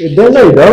ਇਦਾਂ ਨਹੀਂ ਦਾ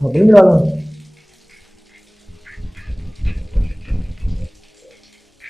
ਆਪਣੀ ਲਾ ਲਾ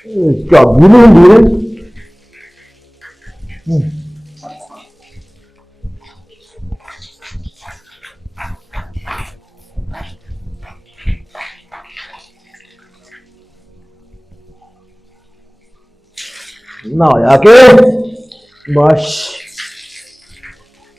ਇਹ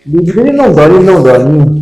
ਬੀਬੀ ਨੇ ਨਹਾਉਂਦਾ ਨਹੀਂ ਨਹਾਉਂਦਾ ਨਹੀਂ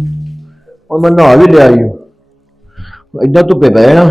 ਉਹ ਮੈਂ ਨਹਾ ਵੀ ਲਿਆ ਈ ਏਦਾਂ ਧੁੱਪੇ ਬਹਿ ਨਾ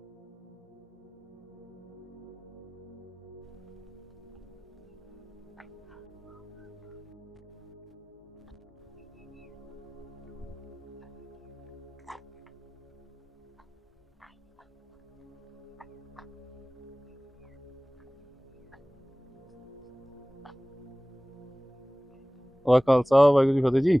ਵਾਹ ਖਾਲਸਾ, ਵਾਹਿਗੁਰੂ ਜੀ ਫਤਿਹ ਜੀ।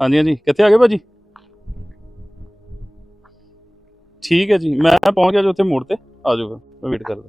ਹਾਂਜੀ ਹਾਂਜੀ। ਕਿੱਥੇ ਆ ਗਏ ਭਾਜੀ? ਠੀਕ ਹੈ ਜੀ। ਮੈਂ ਪਹੁੰਚ ਗਿਆ ਜੀ ਉੱਥੇ ਮੋੜ ਤੇ। ਆ ਜਾਓ ਫਿਰ, ਮੈਂ ਵੇਟ ਕਰਦਾ।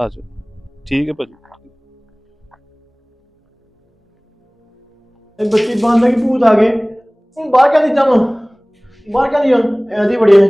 ਆ ਜਾਓ। ਠੀਕ ਹੈ ਭਾਜੀ। ਇਹ ਬੱਚੀ ਬੰਦ ਕਿ ਭੂਤ ਆ ਗਏ? ਹੁਣ ਬਾਹਰ ਕਾਦੀ ਜਾਵਾਂ ਬਾਹਰ ਕਾਦੀ ਆ ਐਦੀ ਬੜੀ ਹੈ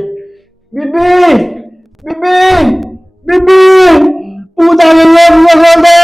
ਬੀਬੀ! ਬੀਬੀ! ਬੀਬੀ! ਭੂਤ ਆ ਗਏ ਇਹ ਬੂਆ ਖੋਲਦੇ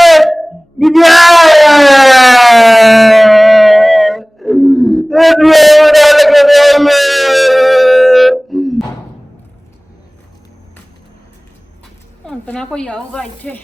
ਹੁਣ ਤਾਂ ਨਾ ਕੋਈ ਆਊਗਾ ਇੱਥੇ।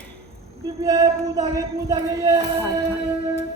ਬੀਬੀ ਆ ਭੂਤ ਆ ਗਏ ਭੂਤ ਆ ਗਏ ਇਹ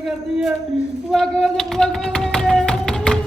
ਕਰਦੀ ਹੈ ਬੂਆ ਖੋਲ ਦੇ ਬੂਆ ਖੋਲ ਦੇ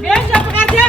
ਵੇ ਕਰ ਜਾ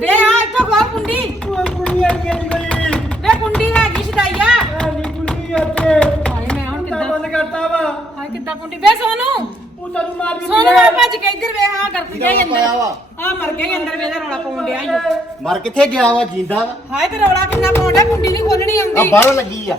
ਵੇ ਆ ਇੱਥੋਂ ਖੋਲ ਕੁੰਡੀ। ਬੂਆ ਕੁੜੀ ਆ ਗਈ ਗਈ ਵੇ ਕੁੰਡੀ ਹੈਗੀ ਛਦਾਈਆ। ਆ ਨੀ ਕੁੜੀ ਉੱਥੇ ਹਾਏ, ਮੈਂ ਹੁਣ ਕਿੱਦਾਂ ਬੰਦ ਕਰਤਾ ਵਾ ਹਾਏ, ਕਿੱਦਾਂ ਕੁੰਡੀ? ਵੇ ਸੋਨੂੰ। ਭੂਤਾਂ ਨੂੰ ਮਾਰ ਵੀ ਸੋਨੂੰ ਆ ਭੱਜ ਕੇ ਇੱਧਰ ਵੇ ਹਾਂ ਕਰ ਗਿਆ ਈ ਅੰਦਰ। ਆ ਮਰ ਗਿਆ ਈ ਅੰਦਰ ਵੇ ਦਾ ਰੌਲਾ ਪਾਉਣ ਡਿਆ ਈ। ਮਰ ਕਿੱਥੇ ਗਿਆ ਵਾ ਜਿੰਦਾ ਵਾ? ਹਾਏ ਤੇ ਰੌਲਾ ਕਿੰਨਾ ਪਾਉਣ ਡਿਆ ਕੁੰਡੀ ਨਹੀਂ ਖੋਲਣੀ ਆ ਆਉਂਦੀ ਬਾਹਰੋਂ ਲੱਗੀ ਆ।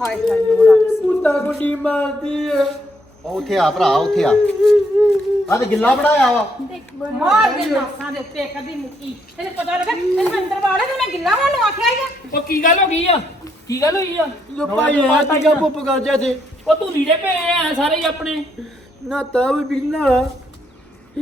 ਹਾਏ ਹਾਏ ਰੌਲਾ। ਭੂਤਾਂ ਗੁੱਡੀ ਮਾਰਦੀ ਹੈ ਉਹ ਉੱਥੇ ਆ ਭਰਾ ਉੱਥੇ ਆ। ਆ ਤੇ ਗਿੱਲਾ ਬਣਾਇਆ ਵਾ। ਮਾਰ ਦੇ ਨਾਸਾਂ ਦੇ ਉੱਤੇ ਕਦੀ ਮੁੱਕੀ ਤੈਨੂੰ ਪਤਾ ਲੱਗਾ ਤੈਨੂੰ ਅੰਦਰ ਵਾੜੇ ਤੇ ਮੈਂ ਗਿੱਲਾ ਹੋਣ ਨੂੰ ਆਖਿਆ ਹੀ ਆ। ਉਹ ਕੀ ਗੱਲ ਹੋ ਗਈ ਆ? ਕੀ ਗੱਲ ਹੋਈ ਆ? ਜੋ ਭਾਈ ਆ ਤੀਗਾ ਪੁੱਪ ਕਰ ਜਾ ਤੇ ਉਹ ਤੂੰ ਲੀੜੇ ਪਏ ਆ ਸਾਰੇ ਹੀ ਆਪਣੇ। ਨਾ ਤਾਂ ਵੀ ਬਿਗਨਾ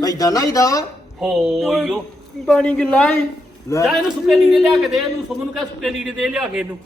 ਐਦਾਂ ਨਾ ਵਾ ਹੋਇਓ ਪਾਣੀ ਗਿਲਾਈ ਲੈ। ਜਾ ਇਹਨੂੰ ਸੁੱਕੇ ਲੀੜੇ ਲਿਆ ਕੇ ਦੇ ਇਹਨੂੰ ਸੁਮਨ ਨੂੰ ਕਹਿ ਸੁੱਕੇ ਲੀੜੇ ਦੇ ਲਿਆ ਕੇ ਇਹਨੂੰ।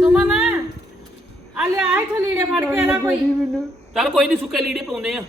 ਸੁਮਨ ਆ ਲੈ ਆਈ ਥੋ ਲੀੜੇ ਫੜ ਕੇ ਨਾ ਕੋਈ। ਚੱਲ ਕੋਈ ਨਹੀਂ ਸੁੱਕੇ ਲੀੜੇ ਪਾਉਂਦੇ ਆ।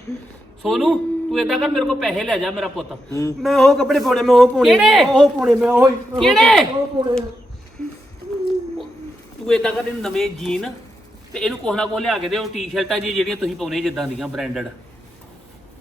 ਸੋਨੂ ਤੂੰ ਏਦਾਂ ਕਰ ਮੇਰੇ ਕੋਲ ਪੈਸੇ ਲੈ ਜਾ ਮੇਰਾ ਪੁੱਤ। ਮੈਂ ਉਹ ਕੱਪੜੇ ਪਾਉਣੇ ਮੈਂ ਉਹ ਪਾਉਣੇ ਕਿਹੜੇ? ਉਹ ਪਾਉਣੇ ਮੈਂ ਉਹ ਹੀ- ਕਿਹੜੇ? ਉਹ ਪਾਉਣੇ ਤੂੰ ਏਦਾਂ ਕਰ ਇਹਨੂੰ ਨਵੇਂ ਜੀਨ ਤੇ ਇਹਨੂੰ ਕੋਹ ਨਾ ਕੋਹ ਲਿਆ ਕੇ ਦੇ ਉਹ ਟੀ-ਸ਼ਰਟਾਂ ਜੀ ਜਿਹੜੀਆਂ ਤੁਸੀਂ ਪਾਉਣੇ ਜਿੱਦਾਂ ਦੀਆਂ ਬ੍ਰਾਂਡਡ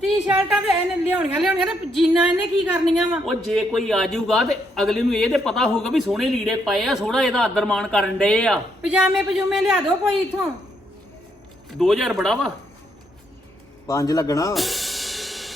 ਟੀ-ਸ਼ਰਟਾਂ ਤੇ ਇਹਨੇ ਲਿਆਉਣੀਆਂ ਲਿਆਉਣੀਆਂ ਤੇ ਜੀਨਾਂ ਇਹਨੇ ਕੀ ਕਰਨੀਆਂ ਵਾ? ਉਹ ਜੇ ਕੋਈ ਆ ਜਾਊਗਾ ਤੇ ਅਗਲੇ ਨੂੰ ਇਹ ਤੇ ਪਤਾ ਹੋਊਗਾ ਵੀ ਸੋਹਣੇ ਲੀੜੇ ਪਏ ਆ ਸੋਹਣਾ ਇਹਦਾ ਆਦਰ ਮਾਣ ਕਰਨ ਡਏ ਆ। ਪਜਾਮੇ ਪਜੂਮੇ ਲਿਆ ਦਿਓ ਕੋਈ ਇਥੋਂ। 2000 ਬੜਾ ਵਾ। ਪੰਜ ਲੱਗਣਾ।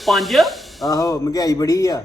ਪੰਜ? ਆਹੋ ਮਹਿੰਗਾਈ ਬੜੀ ਆ।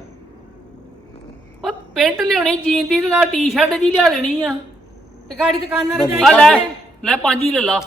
ਉਹ ਪੈਂਟ ਲਿਆਉਣੀ ਜੀਨ ਦੀ ਤੇ ਨਾਲ ਟੀ-ਸ਼ਰਟ ਜੀ ਲਿਆ ਦੇਣੀ ਆ। ਤੇ ਗਾੜੀ ਦੁਕਾਨਾਂ ਤੇ ਆ ਜਾਈ। ਲੈ। ਲੈ ਪੰਜ ਹੀ ਲੈ ਲਾ।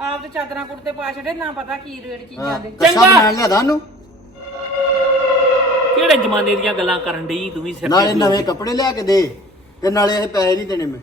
ਆਪ ਤੇ ਚਾਦਰਾਂ ਕੁੜਤੇ ਪਾ ਛੱਡੇ ਨਾ ਪਤਾ ਕੀ ਰੇਟ ਚੀਜ਼ਾਂ ਦੇ। ਕੱਛਾ ਚੰਗਾ। ਬਣਾਣ ਲਿਆਦਾ ਉਹਨੂੰ। ਕਿਹੜੇ ਜ਼ਮਾਨੇ ਦੀਆਂ ਗੱਲਾਂ ਕਰਨ ਡਈ ਤੂੰ ਵੀ ਸਿਰ ਤੇ ਨਾਲੇ ਨਵੇਂ? ਕੱਪੜੇ ਲਿਆ ਕੇ ਦੇ ਤੇ ਨਾਲੇ ਇਹ ਪੈਸੇ ਨਹੀਂ ਦੇਣੇ ਮੈਂ।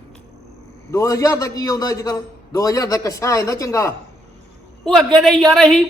2000 ਦਾ ਕੀ ਆਉਂਦਾ ਅੱਜ ਕੱਲ 2000 ਦਾ ਕੱਛਾ ਆ ਜਾਂਦਾ ਚੰਗਾ। ਉਹ ਅੱਗੇ ਦੇ ਯਾਰ ਅਸੀਂ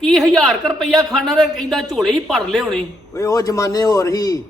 ਕੀ ਹਜ਼ਾਰ ਕੁ ਰੁਪਈਆ ਖਾਣਾ ਤੇ ਕਹਿੰਦਾ ਝੋਲੇ ਹੀ ਭਰ ਲਿਆਉਣੇ। ਓਏ ਉਹ ਜ਼ਮਾਨੇ ਹੋਰ ਹੀ।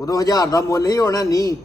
ਉਦੋਂ 1000 ਦਾ ਮੁੱਲ ਹੀ ਹੋਣਾ ਨਹੀਂ।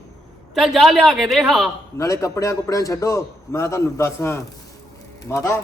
ਚੱਲ ਜਾ ਲਿਆ ਕੇ ਦੇ ਹਾਂ। ਨਾਲੇ ਕੱਪੜਿਆਂ ਕੁਪੜਿਆਂ ਛੱਡੋ ਮੈਂ ਤੁਹਾਨੂੰ ਦੱਸਾਂ। ਮਾਤਾ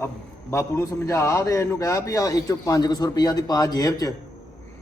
ਆ ਬਾਪੂ ਨੂੰ ਸਮਝਾ ਤੇ ਇਹਨੂੰ ਕਹਿ ਵੀ ਆ ਇਹ ਚੋਂ 500 ਰੁਪਈਆ ਦੀ ਪਾ ਜੇਬ 'ਚ।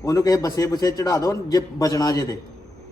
ਉਹਨੂੰ ਕਿਸੇ ਬੱਸੇ ਬੁੱਸੇ ਚੜਾ ਦਿਓ ਜੇ ਬਚਣਾ ਜੇ ਤੇ।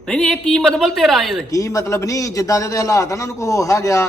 ਨਹੀਂ ਨਹੀਂ ਇਹ ਕੀ ਮਤਲਬ ਤੇਰਾ ਇਹਦੇ ਕੀ ਮਤਲਬ ਨਹੀਂ ਜਿੱਦਾਂ ਦੇ ਉਹਦੇ ਹਾਲਾਤ ਆ ਨਾ ਉਹਨੂੰ ਕੋ ਹੋ ਗਿਆ।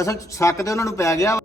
ਅਸਲ 'ਚ ਸ਼ੱਕ ਤੇ ਉਹਨਾਂ ਨੂੰ ਪੈ ਗਿਆ।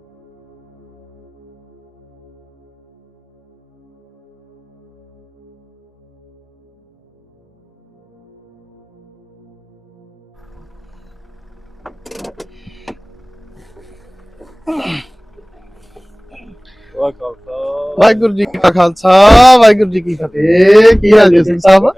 ਵਾਹਿਗੁਰੂ ਜੀ ਕਾ ਖਾਲਸਾ ਵਾਹਿਗੁਰੂ ਜੀ ਕੀ ਫਤਿਹ। ਕੀ ਹਾਲ ਜੀ ਸਿੰਘ ਸਾਹਿਬ?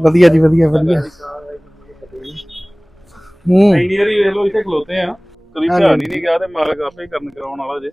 ਵਧੀਆ ਜੀ ਵਧੀਆ ਵਧੀਆ। ਹੂੰ। ਇੰਜੀਨੀਅਰ ਹੀ ਵੇਖ ਇੱਥੇ ਖਲੋਤੇ ਆ। ਕਦੀ। ਧਿਆਨ ਹੀ ਨਹੀਂ ਗਿਆ ਤੇ ਮਾਲਕ ਆਪੇ ਕਰਨ ਕਰਾਉਣ ਵਾਲਾ ਜੇ।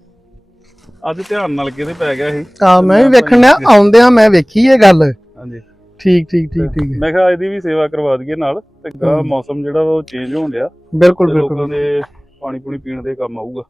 ਅੱਜ ਧਿਆਨ ਨਾਲ ਕਿਤੇ ਪੈ ਗਿਆ ਸੀ। ਆ ਮੈਂ ਵੀ ਵੇਖਣ ਆਉਂਦਿਆਂ ਮੈਂ ਵੇਖੀ ਇਹ ਗੱਲ। ਹਾਂਜੀ। ਠੀਕ ਠੀਕ ਠੀਕ ਠੀਕ। ਮੈਂ ਕਿਹਾ ਇਹਦੀ ਵੀ ਸੇਵਾ ਕਰਵਾ ਦਈਏ ਨਾਲ ਤੇ ਗਾ। ਮੌਸਮ ਜਿਹੜਾ ਉਹ ਚੇਂਜ ਹੋਣ ਡਿਆ। ਬਿਲਕੁਲ ਲੋਕਾਂ ਬਿਲਕੁਲ ਦੇ ਪਾਣੀ ਪੂਣੀ ਪੀਣ ਦੇ ਕੰਮ ਆਊਗਾ।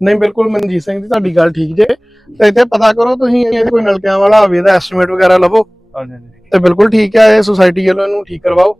ਨਹੀਂ ਬਿਲਕੁਲ ਮਨਜੀਤ ਸਿੰਘ ਜੀ ਤੁਹਾਡੀ ਗੱਲ ਠੀਕ ਜੇ। ਤੇ ਇੱਥੇ ਪਤਾ ਕਰੋ ਤੁਸੀਂ ਇਹ ਕੋਈ ਨਲਕਿਆਂ ਵਾਲਾ ਹੋਵੇ ਦਾ ਐਸਟੀਮੇਟ ਵਗੈਰਾ ਲਵੋ। ਹਾਂਜੀ ਹਾਂਜੀ। ਤੇ ਬਿਲਕੁਲ ਠੀਕ ਹੈ ਇਹ ਸੁਸਾਇਟੀ ਵੱਲੋਂ ਇਹਨੂੰ ਠੀਕ ਕਰਵਾਓ।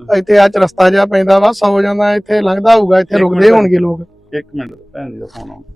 ਇੱਥੇ ਆ ਰਸਤਾ ਜਿਹਾ ਪੈਂਦਾ ਵਾ ਸੌ ਜਾਂਦਾ ਇੱਥੇ ਲੰਘਦਾ ਹੋਊਗਾ ਇੱਥੇ ਰੁਕਦੇ। ਹੋਣਗੇ ਲੋਕ। ਇੱਕ ਮਿੰਟ ਭੈਣ ਜੀ ਦਾ ਫੋਨ ਆਉਂਦਾ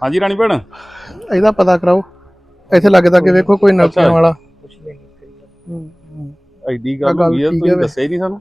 ਹਾਂਜੀ ਰਾਣੀ ਭੈਣ? ਇਹਦਾ ਪਤਾ ਕਰਾਓ। ਇੱਥੇ ਲੱਗਦਾ ਕਿ ਵੇਖੋ ਕੋਈ ਨਲਕਿਆਂ। ਵਾਲਾ। ਐਡੀ ਗੱਲ ਹੋਈ ਆ ਤੁਸੀਂ। ਦੱਸਿਆ ਹੀ ਨਹੀਂ ਸਾਨੂੰ।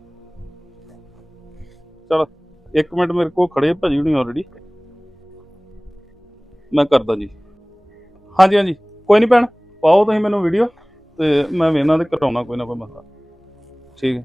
ਚਲ। ਇੱਕ ਮਿੰਟ ਮੇਰੇ ਕੋਲ ਖੜੇ ਭਾਜੀ ਹੁਣੀ ਆਲਰੇਡੀ ਮੈਂ ਕਰਦਾ ਜੀ। ਹਾਂਜੀ ਹਾਂਜੀ। ਕੋਈ ਨਹੀਂ ਭੈਣ ਪਾਓ ਤੁਸੀਂ ਮੈਨੂੰ ਵੀਡੀਓ ਤੇ ਮੈਂ ਵੇਖਣਾ ਤੇ ਕਟਾਉਣਾ ਕੋਈ ਨਾ ਕੋਈ ਮਸਲਾ। ਠੀਕ ਹੈ।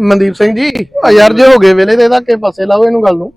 ਮਨਦੀਪ ਸਿੰਘ ਜੀ ਆ ਯਾਰ ਜੇ ਹੋ ਗਏ ਵੇਲੇ ਤੇ ਇਹਦਾ ਕਿ ਪਾਸੇ ਲਾਓ ਇਹਨੂੰ ਗੱਲ ਨੂੰ।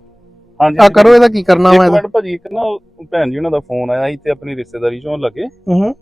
ਹਾਂਜੀ ਆ ਕਰੋ ਇਹਦਾ ਕੀ ਕਰਨਾ ਇੱਕ ਵਾ ਇਹਦਾ। ਮਿੰਟ ਭਾਜੀ ਇੱਕ ਨਾ ਭੈਣ ਜੀ ਉਹਨਾਂ ਦਾ ਫੋਨ ਆਇਆ ਇੱਥੇ ਆਪਣੀ ਰਿਸ਼ਤੇਦਾਰੀ ਚੋਂ ਲੱਗੇ। ਹੂੰ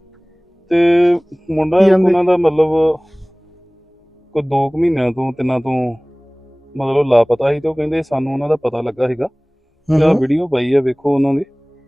ਤੇ ਮੁੰਡਾ ਕੀ ਕਹਿੰਦੇ? ਉਹਨਾਂ ਦਾ ਮਤਲਬ ਕੋਈ 2 ਮਹੀਨਿਆਂ ਤੋਂ ਤਿੰਨਾਂ ਤੋਂ ਮਤਲਬ ਲਾਪਤਾ ਸੀ ਤੇ ਉਹ ਕਹਿੰਦੇ ਸਾਨੂੰ ਉਹਨਾਂ ਦਾ ਪਤਾ ਲੱਗਾ ਸੀਗਾ ਹੂੰ। ਵੀਡੀਓ ਪਾਈ ਆ ਵੇਖੋ ਉਹਨਾਂ ਦੀ।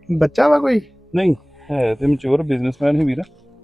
ਬੱਚਾ ਵਾ ਕੋਈ? ਨਹੀਂ ਹੈ ਤੇ ਮੈਚੁਰ ਬਿਜ਼ਨਸਮੈਨ ਹੀ ਵੀਰ।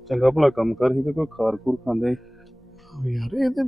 ਚੰਗਾ ਭਲਾ ਕੰਮ ਕਰ ਸੀ ਤੇ ਕੋਈ ਖਾਰ ਖੂਰ ਖਾਂਦਾ ਸੀ। ਯਾਰ ਇਹ ਤੇ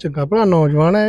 ਚੰਗਾ ਭਲਾ ਨੌਜਵਾਨ ਹੈ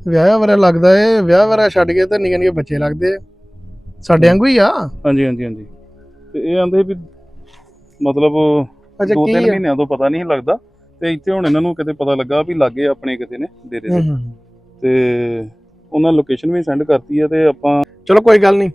ਵਿਆਹ ਵਰਾ ਲੱਗਦਾ ਹੈ ਵਿਆਹ ਵਰਾ ਛੱਡ ਕੇ ਤੇ ਨਿੱਕੇ ਨਿੱਕੇ ਬੱਚੇ ਲੱਗਦੇ ਆ। ਸਾਡੇ ਵਾਂਗੂ ਹੀ ਆ। ਹਾਂਜੀ ਹਾਂਜੀ ਹਾਂਜੀ। ਤੇ ਇਹ ਆਂਦੇ ਵੀ ਮਤਲਬ ਅੱਛਾ ਦੋ ਕੀ ਤਿੰਨ ਆ? ਮਹੀਨਿਆਂ ਤੋਂ ਪਤਾ ਨਹੀਂ ਲੱਗਦਾ। ਤੇ ਇੱਥੇ ਹੁਣ ਇਹਨਾਂ ਨੂੰ ਕਿਤੇ ਪਤਾ ਲੱਗਾ ਵੀ ਲਾਗੇ ਆਪਣੇ ਕਿਤੇ ਨੇ ਡੇਰੇ ਦੇ। ਤੇ ਉਹਨਾਂ ਲੋਕੇਸ਼ਨ ਵੀ ਸੈਂਡ ਕਰਤੀ ਆ ਤੇ ਆਪਾਂ ਚਲੋ ਕੋਈ ਗੱਲ ਨਹੀਂ।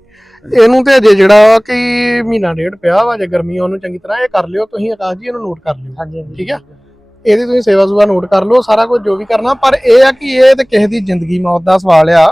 ਇਹਨੂੰ ਤੇ ਅਜੇ ਜਿਹੜਾ ਕਿ ਮਹੀਨਾ ਡੇਢ ਪਿਆ ਵਾ ਜੇ ਗਰਮੀ ਉਹਨੂੰ ਚੰਗੀ ਤਰ੍ਹਾਂ ਇਹ ਕਰ ਲਿਓ ਤੁਸੀਂ ਆਕਾਸ਼ ਜੀ ਇਹਨੂੰ ਨੋਟ ਕਰ ਲਿਓ। ਹਾਂਜੀ ਠੀਕ ਆ? ਇਹਦੀ ਤੁਸੀਂ ਸੇਵਾ ਸੁਭਾ ਨੋਟ ਕਰ ਲਓ ਸਾਰਾ ਕੁਝ ਜੋ ਵੀ ਕਰਨਾ ਪਰ ਇਹ ਆ ਕਿ ਇਹ ਤੇ ਕਿਸੇ ਦੀ ਜ਼ਿੰਦਗੀ ਮੌਤ ਦਾ ਸਵਾਲ ਆ।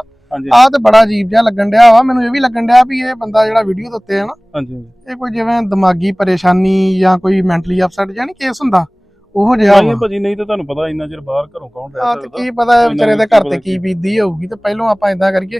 ਆ ਤੇ ਬੜਾ ਅਜੀਬ ਜਿਹਾ ਲੱਗਣ ਡਿਆ ਵਾ ਮੈਨੂੰ ਇਹ ਵੀ ਲੱਗਣ ਡਿਆ ਵੀ ਇਹ ਬੰਦਾ ਜਿਹੜਾ ਵੀਡੀਓ ਦੇ ਉੱਤੇ ਹੈ ਨਾ ਹਾਂਜੀ ਹਾਂਜੀ। ਇਹ ਕੋਈ ਜਿਵੇਂ ਦਿਮਾਗੀ ਪਰੇਸ਼ਾਨੀ ਜਾਂ ਕੋਈ ਮੈਂਟਲੀ ਅਪਸੈਟ ਜਾਂ ਨਹੀਂ ਕੇਸ ਹੁੰਦਾ? ਉਹੋ ਜਿਹਾ ਨਹੀਂ ਭਾਜੀ ਨਹੀਂ ਤਾਂ ਤੁਹਾਨੂੰ ਪਤਾ ਇੰਨਾ ਚਿਰ ਬਾਹਰ ਘਰੋਂ ਕੌਣ ਰਹਿ ਸਕਦਾ। ਕੀ ਪਤਾ ਵਿਚਾਰੇ ਨਾ ਦੇ ਘਰ ਤੇ ਕੀ ਬੀਤਦੀ ਹੋਊਗੀ ਤੇ ਪਹਿਲਾਂ ਆਪਾਂ ਇਦਾਂ ਕਰੀਏ।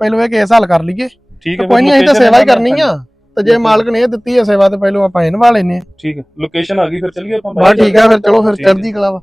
ਪਹਿਲਾਂ ਇਹ ਕੇਸ ਹੱਲ ਕਰ ਲਈਏ। ਠੀਕ ਹੈ ਕੋਈ ਨਹੀਂ ਅਸੀਂ ਤਾਂ ਸੇਵਾ ਹੀ ਇਹਨਾਂ ਕਰਨੀ ਆ। ਤੇ ਜੇ ਮਾਲਕ ਨੇ ਇਹ ਦਿੱਤੀ ਹੈ ਸੇਵਾ ਤੇ ਪਹਿਲਾਂ ਆਪਾਂ ਇਹਨਵਾ ਲੈਨੇ ਆ ਠੀਕ ਹੈ ਲੋਕੇਸ਼ਨ ਆ ਗਈ ਫਿਰ ਚੱਲੀਏ ਆਪਾਂ ਬਸ ਠੀਕ ਆ ਫਿਰ ਚਲੋ ਫਿਰ। ਚੜ੍ਹਦੀ ਕਲਾ ਵਾ।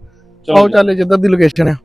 ਆਓ ਚੱਲੇ ਜਿੱਧਰ ਦੀ ਲੋਕੇਸ਼ਨ ਆ।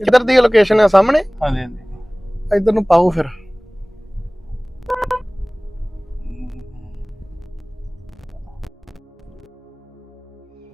ਕਿੱਧਰ ਦੀ ਲੋਕੇਸ਼ਨ ਆ ਸਾਹਮਣੇ। ਹਾਂਜੀ ਹਾਂਜੀ। ਇੱਧਰ ਨੂੰ ਪਾਓ ਫਿਰ।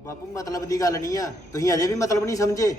ਬਾਪੂ ਮਤਲਬ ਦੀ ਗੱਲ ਨਹੀਂ ਆ। ਤੁਸੀਂ ਅਜੇ ਵੀ ਮਤਲਬ ਨਹੀਂ ਸਮਝੇ।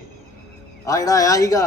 ਆ ਜਿਹੜਾ ਆਇਆ ਸੀਗਾ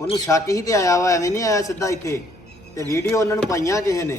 ਉਹਨੂੰ ਸ਼ੱਕ ਹੀ ਤੇ ਆਇਆ ਵਾ ਐਵੇਂ ਨਹੀਂ ਆਇਆ ਸਿੱਧਾ ਇੱਥੇ। ਤੇ ਵੀਡੀਓ ਉਹਨਾਂ ਨੂੰ ਪਾਈਆਂ ਕਿਸੇ ਨੇ।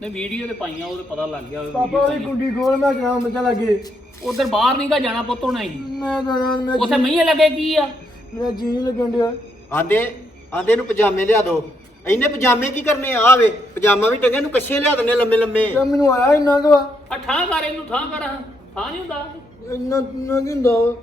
ਨੇ ਵੀਡੀਓ ਤੇ ਪਾਈਆਂ ਉਹ ਤੇ ਪਤਾ ਲੱਗ ਗਿਆ। ਪਾਪਾ ਉਹਦੀ ਗੁੱਡੀ ਖੋਲ ਮੈਂ ਕਰਾਂ ਬੱਚਾ ਲੱਗੇ। ਉਧਰ ਬਾਹਰ ਨਹੀਂ ਗਾ ਜਾਣਾ ਪੁੱਤ ਹੋਣਾ ਹੀ ਮੈਂ ਜਾਣਾ ਮੈਂ ਉਥੇ ਮਹੀਨੇ ਲੱਗੇ ਕੀ ਆ? ਮੇਰਾ ਜੀ ਨਹੀਂ ਲੱਗਣ ਡਿਆ। ਆਂਦੇ ਆਂਦੇ ਨੂੰ ਪਜਾਮੇ ਲਿਆ ਦੋ। ਇੰਨੇ ਪਜਾਮੇ ਕੀ ਕਰਨੇ ਆ ਆਵੇ। ਪਜਾਮਾ ਵੀ ਟੰਗੇ ਨੂੰ ਕੱਛੇ ਲਿਆ ਦਿੰਨੇ ਲੰਮੇ ਲੰਮੇ। ਤੇ ਮੈਨੂੰ ਆਇਆ ਇੰਨਾ ਕੁ। ਆ। ਠਾਂ ਕਰ ਇਹਨੂੰ ਠਾਂ ਕਰ ਠਾਂ ਨਹੀਂ ਹੁੰਦਾ। ਇੰਨਾ ਇੰਨਾ ਕੀ ਹੁੰਦਾ ਵਾ?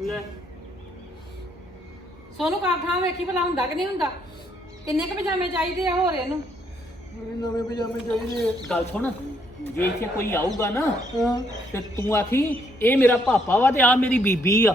ਲੈ। ਸੋਨੂੰ ਕਾਠਾਂ ਵੇਖੀ ਭਲਾ ਹੁੰਦਾ ਕਿ ਨਹੀਂ ਹੁੰਦਾ? ਕਿੰਨੇ ਕੁ ਪਜਾਮੇ ਚਾਹੀਦੇ ਆ ਹੋਰ ਇਹਨੂੰ? ਮੈਨੂੰ ਨਵੇਂ ਪਜਾਮੇ ਚਾਹੀਦੇ ਆ। ਗੱਲ ਸੁਣ ਜੇ ਇੱਥੇ ਕੋਈ ਆਊਗਾ ਨਾ ਹਾਂ। ਤੇ ਤੂੰ ਆਖੀ ਇਹ ਮੇਰਾ ਪਾਪਾ ਵਾ ਤੇ ਆ ਮੇਰੀ ਬੀਬੀ ਆ।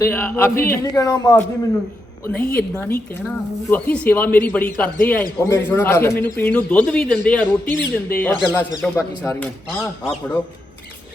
ਤੇ ਆ- ਆਖੀ ਨਹੀਂ ਕਹਿਣਾ ਮਾਰਦੀ ਮੈਨੂੰ। ਉਹ ਨਹੀਂ ਇਦਾਂ ਨਹੀਂ ਕਹਿਣਾ। ਤੂੰ ਆਖੀ ਸੇਵਾ ਮੇਰੀ ਬੜੀ ਕਰਦੇ ਆ ਇਹ। ਉਹ ਮੇਰੀ ਸੁਣੋ ਆਖੀ ਮੈਨੂੰ ਪੀਣ ਨੂੰ ਦੁੱਧ ਵੀ ਦਿੰਦੇ ਆ ਰੋਟੀ ਵੀ ਦਿੰਦੇ ਆ। ਉਹ ਗੱਲਾਂ ਛੱਡੋ ਬਾਕੀ ਸਾਰੀਆਂ। ਹਾਂ। ਆ ਫੜੋ।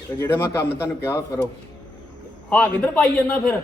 ਤੇ ਜਿਹੜੇ ਮੈਂ ਕੰਮ ਤੁਹਾਨੂੰ ਕਿਹਾ ਉਹ ਕਰੋ। ਹਾਂ ਕਿੱਧਰ ਪਾਈ ਜਾਂਦਾ ਫਿਰ?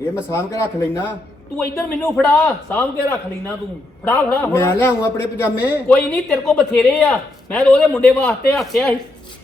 ਇਹ ਮੈਂ ਸਾਂਭ ਕੇ ਰੱਖ ਲੈਣਾ ਤੂੰ ਇੱਧਰ ਮੈਨੂੰ ਫੜਾ ਸਾਂਭ ਕੇ ਰੱਖ ਲੈਣਾ ਤੂੰ। ਫੜਾ ਫੜਾ ਫੜਾ। ਮੈਂ ਲਿਆਉਂ ਆਪਣੇ ਪਜਾਮੇ। ਕੋਈ ਨਹੀਂ ਤੇਰੇ ਕੋ ਬਥੇਰੇ ਆ। ਮੈਂ ਤਾਂ ਉਹਦੇ ਮੁੰਡੇ ਵਾਸਤੇ ਹੱਸਿਆ ਸੀ।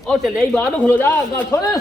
ਉਹ ਚੱਲਿਆ ਹੀ ਬਾਹਰ ਨੂੰ ਖਲੋ ਜਾ ਗੱਲ ਸੁਣ।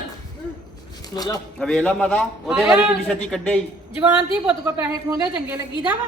ਖਲੋ ਜਾ। ਵੇਲਾ ਮਾਤਾ ਉਹਦੇ ਵਾਲੀ ਕਿੰਨੀ ਛੇਤੀ ਕੱਢੇ ਹੀ ਜਵਾਨ ਧੀ ਪੁੱਤ ਕੋ ਪੈਸੇ ਖੋਂਦੇ ਚੰਗੇ ਲੱਗੀਦਾ ਵਾ।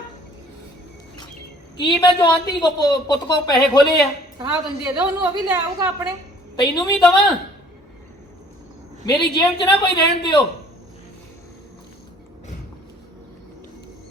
ਕੀ ਮੈਂ ਜਵਾਨਤੀ ਕੋ ਪੁ- ਪੁੱਤ ਕੋ ਪੈਸੇ ਖੋਲੇ ਆ? ਹਾਂ ਤੈਨੂੰ ਦੇ ਦੇ ਉਹਨੂੰ ਉਹ ਵੀ ਲੈ ਆਊਗਾ ਆਪਣੇ। ਤੈਨੂੰ ਵੀ ਦਵਾਂ? ਮੇਰੀ ਜੇਬ 'ਚ ਨਾ ਕੋਈ ਰਹਿਣ ਦਿਓ।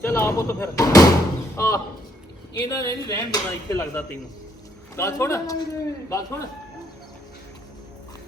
ਚਲ ਆ ਪੁੱਤ ਫਿਰ। ਆ ਇਹਨਾਂ ਨੇ ਨਹੀਂ ਰਹਿਣ ਦੇਣਾ ਇੱਥੇ ਲੱਗਦਾ ਤੈਨੂੰ। ਗੱਲ ਸੁਣ ਗੱਲ ਸੁਣ।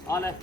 ਆ ਲੈ।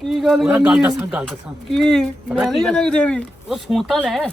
ਕੀ ਗੱਲ ਕਰਨੀ ਗੱਲ ਹੈ? ਦੱਸਾਂ ਗੱਲ ਦੱਸਾਂ। ਕੀ? ਮੈਂ ਨਹੀਂ ਜਾਣਾ ਕਿਤੇ ਵੀ। ਉਹ ਸੁਣ ਤਾਂ ਲੈ।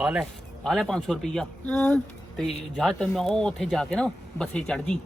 ਆ ਲੈ ਆ ਲੈ 500 ਰੁਪਈਆ। ਹਾਂ। ਤੇ ਜਾ ਤੈਨੂੰ ਉਹ ਉੱਥੇ ਜਾ ਕੇ ਨਾ ਬੱਸੇ ਚੜ ਜੀ।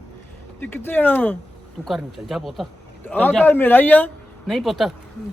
ਤੇ ਕਿੱਥੇ ਜਾਣਾ ਵਾ? ਤੂੰ ਘਰ ਨੂੰ ਚੱਲ ਜਾ ਪੁੱਤ। ਆਹ ਚੱਲ ਜਾ। ਘਰ ਮੇਰਾ ਹੀ ਆ। ਨਹੀਂ ਪੁੱਤ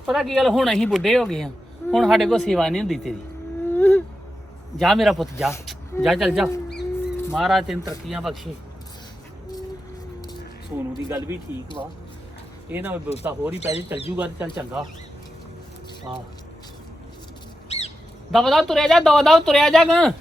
ਪਤਾ ਕੀ ਗੱਲ ਹੁਣ ਅਸੀਂ ਬੁੱਢੇ ਹੋ ਗਏ ਆ। ਹੁਣ ਸਾਡੇ ਕੋਲ ਸੇਵਾ ਨਹੀਂ ਹੁੰਦੀ ਤੇਰੀ। ਜਾ ਮੇਰਾ ਪੁੱਤ ਜਾ। ਜਾ ਚੱਲ ਜਾ। ਮਹਾਰਾਜ ਤੈਨੂੰ ਤਰੱਕੀਆਂ ਬਖਸ਼ੇ। ਸੋਨੂ ਦੀ ਗੱਲ ਵੀ ਠੀਕ ਵਾ। ਇਹ ਨਾ ਬਿਵਸਥਾ ਹੋਰ ਹੀ ਪੈ ਜੇ ਚੱਲ ਜੂਗਾ ਤੇ ਚੱਲ ਚੰਗਾ। ਆ ਦਵਾ ਦਵਾ ਤੁਰਿਆ ਜਾ ਦਵਾ ਦਵਾ ਤੁਰਿਆ ਜਾ ਗਾ।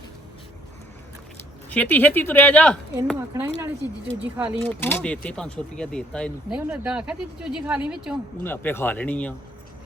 ਛੇਤੀ ਛੇਤੀ ਤੁਰਿਆ ਜਾ। ਇਹਨੂੰ ਆਖਣਾ ਹੀ ਨਾਲੇ ਚੀਜ਼ੀ ਚੂਜੀ ਖਾ ਲਈ ਉੱਥੋਂ। ਦੇਤੇ 500 ਰੁਪਇਆ ਦੇਤਾ ਇਹਨੂੰ। ਨਹੀਂ ਉਹਨੇ ਇਦਾਂ ਆਖਿਆ ਚੀਜ਼ੀ ਚੂਜੀ ਖਾ ਲਈ ਵਿੱਚੋਂ। ਉਹਨੇ ਆਪੇ ਖਾ ਲੈਣੀ ਆ।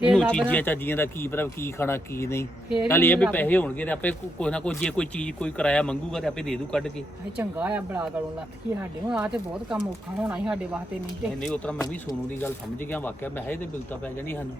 ਲੱਭ ਚੀਜ਼ੀਆਂ ਚਾਜੀਆਂ ਦਾ ਕੀ ਪਤਾ ਕੀ ਖਾਣਾ ਕੀ ਨਹੀਂ। ਹੀ ਇਹ ਵੀ ਪੈਸੇ ਹੋਣਗੇ ਤੇ ਆਪੇ ਕੋ- ਕੋਈ ਨਾ ਕੋਈ ਜੇ ਕੋਈ ਚੀਜ਼ ਕੋਈ ਕਿਰਾਇਆ ਮੰਗੂਗਾ ਤੇ ਆਪੇ ਦੇ ਦੂ ਕੱਢ ਕੇ। ਇਹ ਚੰਗਾ ਆ ਬੜਾ ਗਲੋਂ ਲੱਥ ਗਈ ਸਾਡੇ ਹੁਣ ਆ ਤੇ ਬਹੁਤ ਕੰਮ ਔਖਾ ਹੋਣਾ ਸੀ ਸਾਡੇ ਵਾਸਤੇ ਨਹੀਂ ਤੇ। ਨਹੀਂ ਉਤਰਾ ਮੈਂ ਵੀ ਸੋਨੂ ਦੀ ਗੱਲ ਸਮਝ ਗਿਆ ਵਾਕਿਆ ਮੈਂ ਇਹਦੇ ਬਿਲਤਾ ਪੈ ਜਾਣੀ ਸਾਨੂੰ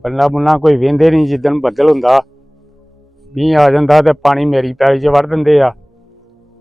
ਬੰਨਾ ਬੁੰਨਾ ਕੋਈ ਵੇਂਦੇ ਨਹੀਂ ਜਿੱਦਣ ਬੱਦਲ ਹੁੰਦਾ ਮੀਂਹ ਆ ਜਾਂਦਾ ਤੇ ਪਾਣੀ ਮੇਰੀ ਪੈਲੀ 'ਚ ਵੜ ਦਿੰਦੇ ਆ।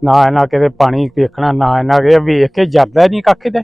ਨਾ ਇਹਨਾਂ ਕਿਤੇ ਪਾਣੀ ਵੇਖਣਾ ਨਾ ਇਹਨਾਂ ਕੇ ਵੇਖ ਕੇ ਜਾਂਦਾ ਨਹੀਂ ਕੱਖ ਤੇ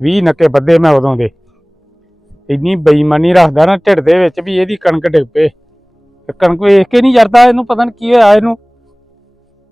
20 ਨੱਕੇ ਬੱਦੇ ਮੈਂ ਉਦੋਂ ਦੇ। ਇੰਨੀ ਬੇਈਮਾਨੀ ਰੱਖਦਾ ਨਾ ਢਿੱਡ ਦੇ ਵਿੱਚ ਵੀ ਇਹਦੀ ਕਣਕ ਡਿੱਗ ਪਏ। ਤੇ ਕਣਕ ਵੇਖ ਕੇ ਨਹੀਂ ਜਰਦਾ ਇਹਨੂੰ, ਪਤਾ ਨਹੀਂ ਕੀ ਹੋਇਆ ਇਹਨੂੰ।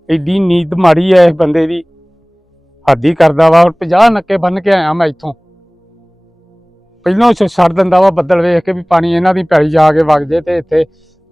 ਐਡੀ ਨੀਂਦ ਮਾੜੀ ਐ ਇਸ ਬੰਦੇ ਦੀ। ਹੱਦ ਕਰਦਾ ਵਾ, ਹੁਣ 50 ਨੱਕੇ ਬੰਨ ਕੇ ਆਇਆ ਮੈਂ ਇੱਥੋਂ। ਪਹਿਲਾਂ ਛ- ਛੱਡ ਦਿੰਦਾ ਵਾ ਬੱਦਲ ਵੇਖ ਕੇ ਵੀ ਪਾਣੀ ਇਹਨਾਂ ਦੀ ਪੈਲੀ ਜਾ ਕੇ ਵਗ ਜੇ ਤੇ ਇੱਥੇ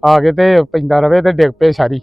ਆ ਕੇ ਤੇ ਪੈਂਦਾ ਰਵੇ ਤੇ ਡਿੱਗ ਪਏ ਸਾਰੀ।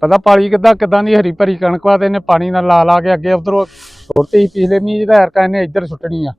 ਪਤਾ ਪਾਲੀ ਕਿੱਦਾਂ ਕਿੱਦਾਂ ਦੀ ਹਰੀ ਭਰੀ ਕਣਕ ਵਾ ਤੇ ਇਹਨੇ ਪਾਣੀ ਨਾਲ ਲਾ ਲਾ ਕੇ ਅੱਗੇ ਉਧਰੋਂ ਸੁੱਟਤੀ ਸੀ ਪਿਛਲੇ ਮੀਂਹ ਦਾ ਹਰਕਾ ਇਹਨੇ ਇੱਧਰ ਸੁੱਟਣੀ ਆ।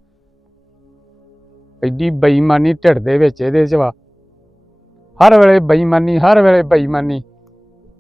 ਐਡੀ ਬੇਈਮਾਨੀ ਢਿੱਡ ਦੇ ਵਿੱਚ ਇਹਦੇ ਚ ਵਾ। ਹਰ ਵੇਲੇ ਬੇਈਮਾਨੀ, ਹਰ ਵੇਲੇ ਬੇਈਮਾਨੀ।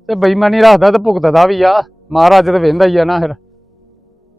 ਤੇ ਬੇਈਮਾਨੀ ਰੱਖਦਾ ਤੇ ਭੁਗਤਦਾ ਵੀ ਆ। ਮਹਾਰਾਜ ਤੇ ਵੇਂਦਾ ਹੀ ਆ ਨਾ ਫਿਰ।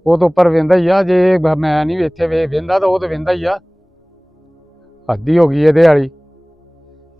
ਉਹ ਤੋਂ ਉੱਪਰ ਵੇਂਦਾ ਹੀ ਆ। ਜੇ ਮੈਂ ਨਹੀਂ ਇੱਥੇ ਵੇ ਵੇਂਦਾ ਤਾਂ ਉਹ ਤੇ ਵੇਂਦਾ ਹੀ ਆ। ਹੱਦੀ ਹੋ ਗਈ ਇਹਦੇ ਵਾਲੀ।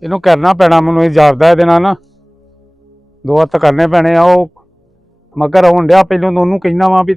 ਇਹਨੂੰ ਕਰਨਾ ਪੈਣਾ ਮੈਨੂੰ, ਇਹ ਜਾਪਦਾ ਇਹਦੇ ਨਾਲ ਨਾ। ਦੋ ਹੱਥ ਕਰਨੇ ਪੈਣੇ ਆ ਉਹ। ਮਗਰ ਆਉਣ ਡਿਆ ਪਹਿਲੋਂ ਤਾਂ ਉਹਨੂੰ ਕਹਿਣਾ ਵਾ ਵੀ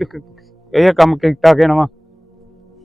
ਇਹ ਕੰਮ ਕੀਤਾ ਕਿ ਨਾ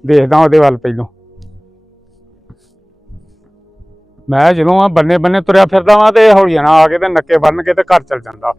ਦੇਖਦਾ ਉਹਦੇ ਵੱਲ ਪਹਿਲੋਂ। ਮੈਂ ਜਦੋਂ ਆ ਬੰਨੇ ਬੰਨੇ ਤੁਰਿਆ ਫਿਰਦਾ ਵਾਂ ਤੇ ਹੌਲੀ ਜਾਣਾ ਆ ਕੇ ਤੇ ਨੱਕੇ ਬੰਨ ਕੇ ਤੇ ਘਰ ਚਲ ਜਾਂਦਾ।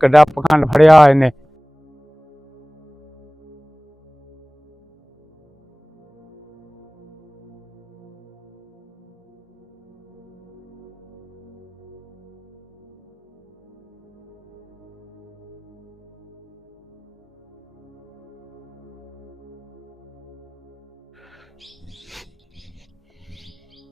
ਕਿੱਡਾ ਪਖੰਡ ਫੜਿਆ ਇਹਨੇ।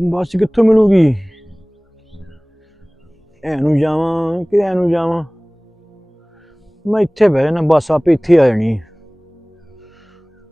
ਬੱਸ ਕਿੱਥੋਂ ਮਿਲੂਗੀ? ਐਨੂੰ ਜਾਵਾਂ ਕਿ ਐਨੂੰ ਜਾਵਾਂ? ਮੈਂ ਇੱਥੇ ਬਹਿ ਜਾਣਾ, ਬੱਸ ਆਪੇ ਇੱਥੇ ਆ ਜਾਣੀ ਹੈ।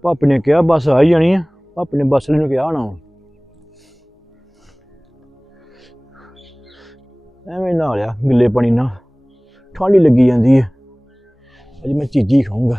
ਪਾਪੇ ਨੇ ਕਿਹਾ ਬੱਸ ਆ ਹੀ ਜਾਣੀ ਹੈ। ਪਾਪੇ ਨੇ ਬੱਸ ਨੂੰ ਕਿਹਾ ਹੋਣਾ ਐਵੇਂ ਨਾ ਲਿਆ ਗਿੱਲੇ ਪਾਣੀ ਨਾਲ। ਠੰਡੀ ਲੱਗੀ ਜਾਂਦੀ ਹੈ। ਅੱਜ ਮੈਂ ਚੀਜ਼ੀ ਖਾਊਂਗਾ।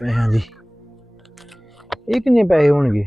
ਪੈਸਿਆਂ ਦੀ। ਇਹ ਕਿੰਨੇ ਪੈਸੇ ਹੋਣਗੇ?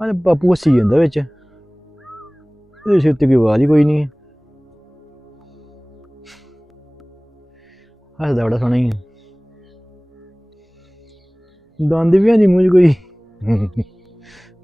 ਅਰੇ ਬਾਪੂ ਹੱਸੀ ਜਾਂਦਾ ਵਿੱਚ। ਇਹਦੇ ਸਿਰ ਤੇ ਕੋਈ ਆਵਾਜ਼ ਹੀ ਕੋਈ ਨਹੀਂ। ਹੱਸਦਾ ਬੜਾ ਸੋਹਣਾ ਹੀ ਹੈ ਦੰਦ ਵੀ ਨਹੀਂ ਮੂੰਹ 'ਚ ਕੋਈ।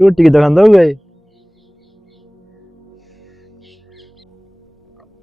ਰੋਟੀ ਕਿੱਦਾਂ ਖਾਂਦਾ ਹੋਊਗਾ ਇਹ?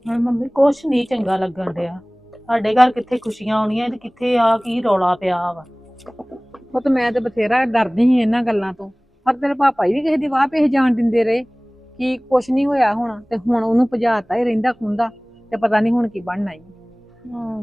ਹਾਂ ਮੰਮੀ ਕੁਛ ਨਹੀਂ ਚੰਗਾ ਲੱਗਣ ਡਿਆ। ਸਾਡੇ ਘਰ ਕਿੱਥੇ ਖੁਸ਼ੀਆਂ ਆਉਣੀਆਂ ਤੇ ਕਿੱਥੇ ਆ ਕੀ ਰੌਲਾ ਪਿਆ ਵਾ। ਉਹ ਤਾਂ ਮੈਂ ਤੇ ਬਥੇਰਾ ਡਰਦੀ ਸੀ ਇਹਨਾਂ ਗੱਲਾਂ ਤੋਂ। ਪਰ ਤੇਰੇ ਪਾਪਾ ਜੀ ਵੀ ਕਿਸੇ ਦੀ ਵਾਹ ਪੇਹ ਜਾਣ ਦਿੰਦੇ ਰਹੇ ਕਿ ਕੁਛ ਨਹੀਂ ਹੋਇਆ ਹੋਣਾ ਤੇ ਹੁਣ ਉਹਨੂੰ ਭਜਾਤਾ ਹੀ ਰਹਿੰਦਾ ਖੁੰਦਾ ਤੇ ਪਤਾ ਨਹੀਂ ਹੁਣ ਕੀ ਬਣਨਾ ਈ।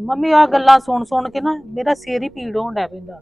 ਮੰਮੀ ਆ ਗੱਲਾਂ ਸੁਣ ਸੁਣ ਕੇ ਨਾ ਮੇਰਾ ਸਿਰ ਹੀ ਪੀੜ ਹੋਣ ਡੈ ਪੈਂਦਾ।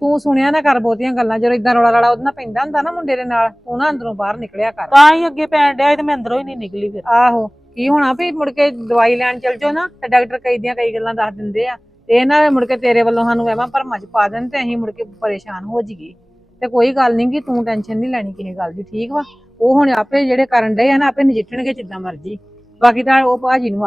ਤੂੰ ਸੁਣਿਆ ਨਾ ਕਰ ਬਹੁਤੀਆਂ ਗੱਲਾਂ ਜਦੋਂ ਇਦਾਂ ਰੌਲਾ ਰੌਲਾ ਉਹਦੇ ਨਾਲ ਪੈਂਦਾ ਹੁੰਦਾ ਨਾ ਮੁੰਡੇ ਦੇ ਨਾਲ ਤੂੰ ਨਾ ਅੰਦਰੋਂ ਬਾਹਰ ਨਿਕਲਿਆ ਕਰ। ਤਾਂ ਹੀ ਅੱਗੇ ਪੈਣ ਡਿਆ ਤੇ ਮੈਂ ਅੰਦਰੋਂ ਹੀ ਨਹੀਂ ਨਿਕਲੀ ਫਿਰ। ਆਹੋ ਕੀ ਹੋਣਾ ਵੀ ਮੁੜ ਕੇ ਦਵਾਈ ਲੈਣ ਚਲ ਜਾਓ ਨਾ ਤੇ ਡਾਕਟਰ ਕਈ ਦੀਆਂ ਕਈ ਗੱਲਾਂ ਦੱਸ ਦਿੰਦੇ ਆ। ਤੇ ਇਹਨਾਂ ਦੇ ਮੁੜ ਕੇ ਤੇਰੇ ਵੱਲੋਂ ਸਾਨੂੰ ਐਵੇਂ ਭਰਮਾਂ ਚ ਪਾ ਦੇਣ ਤੇ ਅਸੀਂ ਮੁੜ ਕੇ ਪਰੇਸ਼ਾਨ ਹੋ ਜਾਈਏ। ਤੇ ਕੋਈ ਗੱਲ ਨਹੀਂ ਕਿ ਤੂੰ ਟੈਨਸ਼ਨ ਨਹੀਂ ਲੈਣੀ ਕਿਸੇ ਗੱਲ ਦੀ ਠੀਕ ਵਾ? ਉਹ ਹੁਣ ਆਪੇ ਜਿਹੜੇ ਕਰਨ ਡਏ ਆ ਨਾ ਆਪੇ ਨਜਿੱਠਣਗੇ ਜਿੱਦਾਂ ਮਰਜ਼ੀ। ਬਾਕੀ ਤਾਂ ਉਹ ਭਾਜੀ ਨੂੰ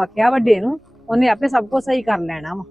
ਆਖਿਆ ਵੱਡੇ ਨੂੰ ਉਹਨੇ ਆਪੇ ਸਭ ਕੁਝ ਸਹੀ ਕਰ ਲੈਣਾ ਵਾ।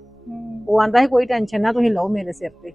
ਉਹ ਆਂਦਾ ਸੀ ਕੋਈ ਟੈਨਸ਼ਨ ਨਾ ਤੁਸੀਂ ਲਓ ਮੇਰੇ ਸਿਰ ਤੇ।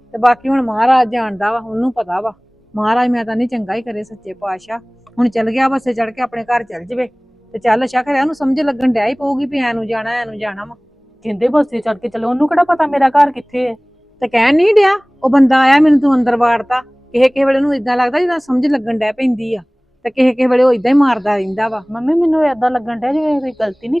ਤੇ ਬਾਕੀ ਹੁਣ ਮਹਾਰਾਜ ਜਾਣਦਾ ਵਾ ਉਹਨੂੰ ਪਤਾ ਵਾ। ਮਹਾਰਾਜ ਮੈਂ ਤਾਂ ਨਹੀਂ ਚੰਗਾ ਹੀ ਕਰੇ ਸੱਚੇ ਪਾਤਸ਼ਾਹ। ਹੁਣ ਚੱਲ ਗਿਆ ਬੱਸੇ ਚੜ ਕੇ ਆਪਣੇ ਘਰ ਚੱਲ ਜਵੇ। ਤੇ ਚੱਲ ਖਰਿਆ ਉਹਨੂੰ ਸਮਝ ਲੱਗਣ ਡਿਆ ਹੀ ਪਊਗੀ ਵੀ ਐਨੂੰ ਜਾਣਾ ਐਨੂੰ ਜਾਣਾ ਵਾ। ਕਹਿੰਦੇ ਬੱਸੇ ਚੜ ਕੇ ਚਲੋ ਉਹਨੂੰ ਕਿਹੜਾ ਪਤਾ ਮੇਰਾ ਘਰ ਕਿੱਥੇ ਹੈ? ਤੇ ਕਹਿਣ ਨਹੀਂ ਡਿਆ ਉਹ ਬੰਦਾ ਆਇਆ ਮੈਨੂੰ ਤੂੰ ਅੰਦਰ ਵਾੜਤਾ। ਕਿਸੇ ਕਿਸੇ ਵੇਲੇ ਨੂੰ ਇਦਾਂ ਲੱਗਦਾ ਜਿੱਦਾਂ ਸਮਝ ਲੱਗਣ ਡੈ ਪੈਂਦੀ ਆ। ਤੇ ਕਿਸੇ ਕਿਸੇ ਵੇਲੇ ਉਹ ਇਦਾਂ ਹੀ ਮਾਰਦਾ ਰਹਿੰਦਾ ਵਾ। ਮੰਮੀ ਮੈਨੂੰ ਏਦਾਂ ਲੱਗਣ ਡਿਆ ਜਿਵੇਂ ਕੋਈ ਗਲਤੀ ਨਹੀਂ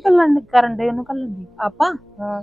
ਕਰਨ ਕਰਨ ਦੇ ਉਹਨੂੰ ਕੱਲਣ ਦੀ। ਆਪਾਂ? ਹਾਂ।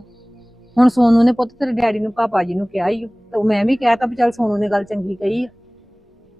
ਹੁਣ ਸੋਨੂ ਨੇ ਪੁੱਤ ਤੇਰੇ ਡੈਡੀ ਨੂੰ ਪਾਪਾ ਜੀ ਨੂੰ ਕਿਹਾ ਹੀ ਤੇ ਮੈਂ ਵੀ ਕਹਿਤਾ ਵੀ ਚੱਲ ਸੋਨੂ ਨੇ ਗੱਲ ਚੰਗੀ ਕਹੀ ਆ।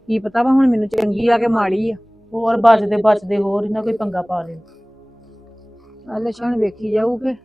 ਕੀ ਪਤਾ ਵਾ ਹੁਣ ਮੈਨੂੰ ਚੰਗੀ ਆ ਕਿ ਮਾੜੀ ਆ। ਹੋਰ ਬਚਦੇ ਬਚਦੇ ਹੋਰ ਇਹਨਾਂ ਕੋਈ ਪੰਗਾ ਪਾ ਲੇ ਆ ਲੱਛਣ ਵੇਖੀ ਜਾਊਗੇ।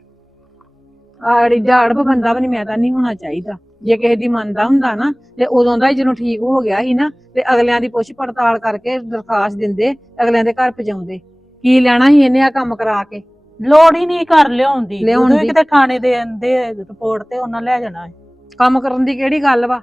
ਆੜੀ ਝਾੜਪ ਬੰਦਾ ਵੀ ਨੀ ਮੈਂ ਤਾਂ ਨਹੀਂ ਹੋਣਾ ਚਾਹੀਦਾ। ਜੇ ਕਿਸੇ ਦੀ ਮੰਨਦਾ ਹੁੰਦਾ ਨਾ ਤੇ ਉਦੋਂ ਦਾ ਹੀ ਜਦੋਂ ਠੀਕ ਹੋ ਗਿਆ ਸੀ ਨਾ ਤੇ ਅਗਲਿਆਂ ਦੀ ਪੁੱਛ ਪੜਤਾਲ ਕਰਕੇ ਦਰਖਾਸਤ ਦਿੰਦੇ ਅਗਲਿਆਂ ਦੇ ਘਰ ਪਹੁੰਚਾਉਂਦੇ ਕੀ ਲੈਣਾ ਸੀ ਇਹਨੇ ਆ ਕੰਮ ਕਰਾ ਕੇ? ਲੋੜ ਹੀ ਨਹੀਂ ਘਰ ਲਿਆਉਣ ਦੀ ਲਿਆਉਣ ਉਦੋਂ ਹੀ ਦੀ। ਕਿਤੇ ਥਾਣੇ ਦੇ ਆਂਦੇ ਰਿਪੋਰਟ ਤੇ ਉਹਨਾਂ ਲੈ ਜਾਣਾ ਹੈ। ਕੰਮ ਕਰਨ ਦੀ ਕਿਹੜੀ ਗੱਲ ਵਾ?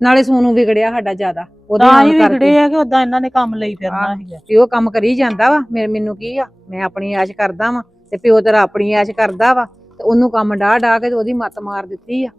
ਨਾਲੇ ਸੋਨੂੰ ਵਿਗੜਿਆ ਸਾਡਾ ਜ਼ਿਆਦਾ। ਉਹਦੇ ਤਾਂ ਨਾਲ ਕਰਕੇ। ਵਿਗੜੇ ਆ ਕਿ ਉਦਾਂ ਇਹਨਾਂ ਨੇ ਕੰਮ ਲਈ ਫਿਰਨਾ। ਸੀਗਾ। ਪਿਓ ਕੰਮ ਕਰੀ ਜਾਂਦਾ ਵਾ। ਮੇਰੇ ਮੈਨੂੰ ਕੀ ਆ? ਮੈਂ ਆਪਣੀ ਐਸ਼ ਕਰਦਾ ਵਾਂ ਤੇ ਪਿਓ ਤੇਰਾ ਆਪਣੀ ਐਸ਼ ਕਰਦਾ ਵਾ। ਤੇ ਉਹਨੂੰ ਕੰਮ ਡਾਹ ਡਾਹ ਕੇ ਤੇ ਉਹਦੀ ਮੱਤ ਮਾਰ ਦਿੱਤੀ ਆ।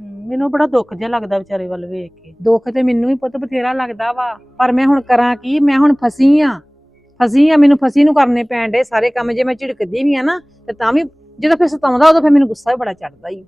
ਮੈਨੂੰ ਬੜਾ ਦੁੱਖ ਜਿਹਾ ਲੱਗਦਾ ਵਿਚਾਰੇ ਵੱਲ ਵੇਖ ਕੇ। ਦੁੱਖ ਤੇ ਮੈਨੂੰ ਵੀ ਪੁੱਤ ਬਥੇਰਾ ਲੱਗਦਾ ਵਾ ਪਰ ਮੈਂ ਹੁਣ ਕਰਾਂ ਕੀ? ਮੈਂ ਹੁਣ ਫਸੀ ਆ। ਫਸੀ ਆ ਮੈਨੂੰ ਫਸੀ ਨੂੰ ਕਰਨੇ ਪੈਣ ਡੇ ਸਾਰੇ ਕੰਮ ਜੇ ਮੈਂ ਝਿੜਕਦੀ ਵੀ ਆ ਨਾ ਤੇ ਤਾਂ ਵੀ ਜਦੋਂ ਫਿਰ ਸਤਾਉਂਦਾ ਉਦੋਂ ਫਿਰ ਮੈਨੂੰ ਗੁੱਸਾ ਵੀ ਬੜਾ ਚੜਦਾ ਹੀ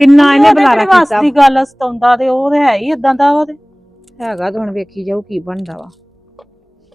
ਕਿੰਨਾ ਇਹਨੇ ਬੁਲਾਰਾ ਕੀਤਾ। ਦੀ ਗੱਲ ਸਤਾਉਂਦਾ ਤੇ ਉਹ ਤੇ ਹੈ ਹੀ ਇਦਾਂ ਦਾ ਵਾ ਤੇ। ਹੈਗਾ ਤਾਂ ਹੁਣ ਵੇਖੀ ਜਾਊ ਕੀ ਬਣਦਾ ਵਾ।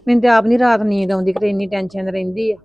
ਮੈਨੂੰ ਤੇ ਆਪ ਨਹੀਂ ਰਾਤ ਨੀਂਦ ਆਉਂਦੀ ਕਿਤੇ ਇੰਨੀ ਟੈਨਸ਼ਨ ਰਹਿੰਦੀ ਆ।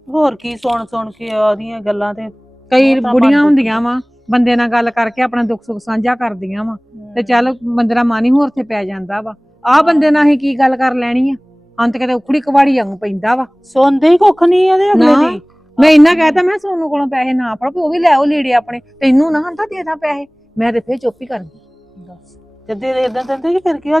ਹੋਰ ਕੀ ਸੁਣ ਸੁਣ ਕੇ ਉਹਦੀਆਂ ਗੱਲਾਂ ਤੇ। ਕਈ ਉਹ ਬੁੜੀਆਂ ਹੁੰਦੀਆਂ ਵਾ ਬੰਦੇ ਨਾਲ ਗੱਲ ਕਰਕੇ ਆਪਣਾ ਦੁੱਖ ਸੁੱਖ ਸਾਂਝਾ ਕਰਦੀਆਂ ਵਾ। ਤੇ ਚੱਲ ਬੰਦੇ ਦਾ ਮਨ ਹੀ ਹੋਰ ਤੇ ਪੈ ਜਾਂਦਾ ਵਾ। ਆਹ ਬੰਦੇ ਨਾਲ ਹੀ ਕੀ ਗੱਲ ਕਰ ਲੈਣੀ ਆ? ਅੰਤ ਕਿਤੇ ਉਖੜੀ ਕਵਾੜੀ ਵਾਂਗੂ ਪੈਂਦਾ ਵਾ। ਸੁਣਦੇ ਹੀ ਕੁੱਖ ਨਹੀਂ ਇਹਦੇ ਅਗਲੇ ਨਾ। ਦੀ। ਮੈਂ ਇੰਨਾ ਕਹਿਤਾ ਮੈਂ ਸੋਨੂੰ ਕੋਲੋਂ ਪੈਸੇ ਨਾ ਫੜੋ ਵੀ ਉਹ ਵੀ ਲੈ ਆਓ ਲੀੜੇ ਆਪਣੇ। ਤੈਨੂੰ ਨਾ ਆਂਦਾ ਦੇ ਦਾਂ ਪੈਸੇ। ਮੈਂ ਤੇ ਫੇਰ ਚੁੱਪ ਹੀ ਕਰ ਗਈ। ਦੱਸ। ਤੇ ਦੇ ਇਦਾਂ ਦਿੰਦੇ ਕਿ ਫਿਰ ਕੀ ਹੋ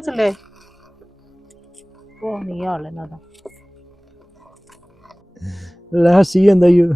ਚੱਲੇ? ਉਹ ਨਹੀਂ ਹਾਲ ਇਹਨਾਂ ਦਾ। ਲੈ ਹੱਸੀ ਜਾਂਦਾ ਈ ਉਹ।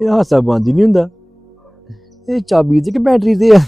ਇਹ ਹਾਸਾ ਬੰਦ ਹੀ ਨਹੀਂ ਹੁੰਦਾ। ਇਹ ਚਾਬੀ ਤੇ ਕਿ ਬੈਟਰੀ ਤੇ ਆ।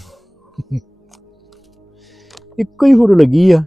ਇੱਕੋ ਹੀ ਫੋਟੋ ਲੱਗੀ ਆ।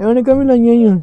ਇਹਨੇ ਕਮੀ ਲਾਈਆਂ ਹੀ ਆ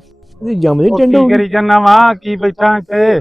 ਇਹਦੀ ਜੰਮਦੀ ਟਿੰਡ ਹੋ ਕੀ ਕਰੀ ਜੰਨਾ ਵਾ? ਕੀ ਬੈਠਾ ਇੱਥੇ?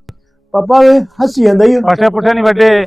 ਪਾਪਾ ਵੇ ਹੱਸੀ ਜਾਂਦਾ ਉਹ। ਪਾਠੇ ਪੁੱਠੇ ਨਹੀਂ ਵੱਡੇ।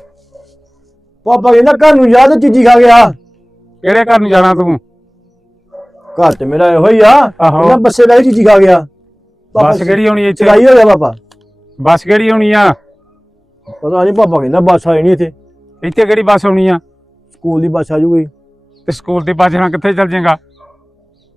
ਪਾਪਾ ਕਹਿੰਦਾ ਘਰ ਨੂੰ ਤੇ ਚੀਜੀ ਖਾ ਗਿਆ ਕਿਹੜੇ ਘਰ ਨੂੰ ਜਾਣਾ ਤੂੰ? ਘਰ ਤੇ ਮੇਰਾ ਇਹੋ ਹੀ ਆ। ਕਹਿੰਦਾ ਬੱਸੇ ਕੇ ਚੀਜੀ ਖਾ ਗਿਆ ਬੱਸ ਕਿਹੜੀ ਆਉਣੀ ਇੱਥੇ? ਚਲਾਈ ਹੋ ਗਿਆ ਪਾਪਾ। ਬੱਸ ਕਿਹੜੀ ਆਉਣੀ ਆ? ਪਤਾ ਨਹੀਂ ਪਾਪਾ ਕਹਿੰਦਾ ਬੱਸ ਆਈ ਨਹੀਂ ਇੱਥੇ। ਇੱਥੇ ਕਿਹੜੀ ਬੱਸ ਆਉਣੀ ਆ? ਸਕੂਲ ਦੀ ਬੱਸ ਆ ਜੂਗੀ। ਤੇ ਸਕੂਲ ਦੀ ਬੱਸ ਨਾਲ ਕਿੱਥੇ ਚੱਲ ਜਾਏਗਾ?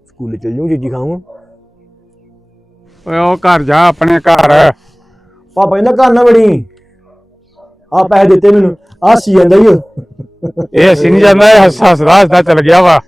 ਸਕੂਲੇ ਚੱਲ ਜੂ ਚੀਜੀ ਖਾਵਾਂ ਓਏ ਉਹ ਘਰ ਜਾ ਆਪਣੇ ਘਰ। ਪਾਪਾ ਕਹਿੰਦਾ ਘਰ ਨਾ ਵੜੀ ਆ ਪੈਸੇ ਦਿੱਤੇ ਮੈਨੂੰ ਆ ਸੀ ਜਾਂਦਾ ਉਹ। ਇਹ ਅਸੀਂ ਨਹੀਂ ਜਾਂਦਾ ਇਹ ਹੱਸ ਹੱਸਦਾ ਹੱਸਦਾ ਚੱਲ ਗਿਆ ਵਾ।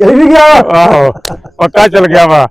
ਚਲ ਵੀ ਗਿਆ ਆਹੋ ਪੱਕਾ ਚੱਲ ਗਿਆ ਵਾ।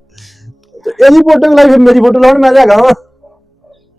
ਇਹਦੀ ਫੋਟੋ ਲਾਈ ਫਿਰ ਮੇਰੀ ਫੋਟੋ ਲਾਉਣ ਮੈਂ ਲਿਆਗਾ ਵਾ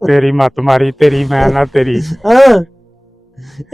ਤੇਰੀ ਮੱਤ ਮਾਰੀ ਤੇਰੀ ਮੈਂ ਨਾ ਤੇਰੀ। ਹਾਂ।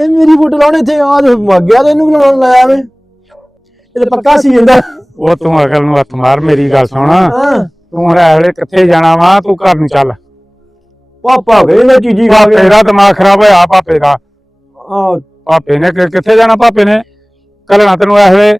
ਇਹ ਮੇਰੀ ਫੋਟੋ ਲਾਉਣ ਇੱਥੇ ਆ ਤੇ ਮੱਗ ਗਿਆ ਤੇ ਇਹਨੂੰ ਲਾਉਣ ਲਾਇਆ ਵੇ ਇਹ ਤੇ ਪੱਕਾ ਸੀ ਜਾਂਦਾ ਉਹ ਤੂੰ ਅਕਲ ਨੂੰ ਹੱਥ ਮਾਰ ਮੇਰੀ ਗੱਲ ਸੁਣ। ਹਾਂ। ਤੂੰ ਹੁਣ ਇਹ ਵੇਲੇ ਕਿੱਥੇ ਜਾਣਾ ਵਾ? ਤੂੰ ਘਰ ਨੂੰ ਚੱਲ। ਪਾਪਾ ਕਹਿੰਦਾ ਚੀਜੀ ਖਾ ਗਿਆ ਤੇਰਾ ਦਿਮਾਗ ਖਰਾਬ ਹੋਇਆ ਪਾਪੇ ਦਾ। ਆ ਪਾਪੇ ਨੇ ਕਿ- ਕਿੱਥੇ ਜਾਣਾ ਪਾਪੇ ਨੇ? ਕੱਲਣਾ ਤੈਨੂੰ ਇਹ ਵੇਲੇ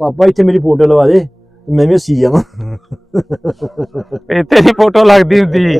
ਪਾਪਾ ਇੱਥੇ ਮੇਰੀ ਫੋਟੋ ਲਵਾ ਦੇ ਤੇ ਮੈਂ ਵੀ ਸੀ ਜਾਵਾਂ। ਇੱਥੇ ਨਹੀਂ ਫੋਟੋ ਲੱਗਦੀ ਹੁੰਦੀ।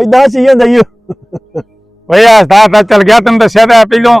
ਐਦਾਂ ਸੀ ਜਾਂਦਾ ਉਹ। ਓਏ ਹੱਸਦਾ ਹੱਸਦਾ ਚੱਲ ਗਿਆ ਤੈਨੂੰ ਦੱਸਿਆ ਤਾਂ ਹੈ ਪਹਿਲੋਂ।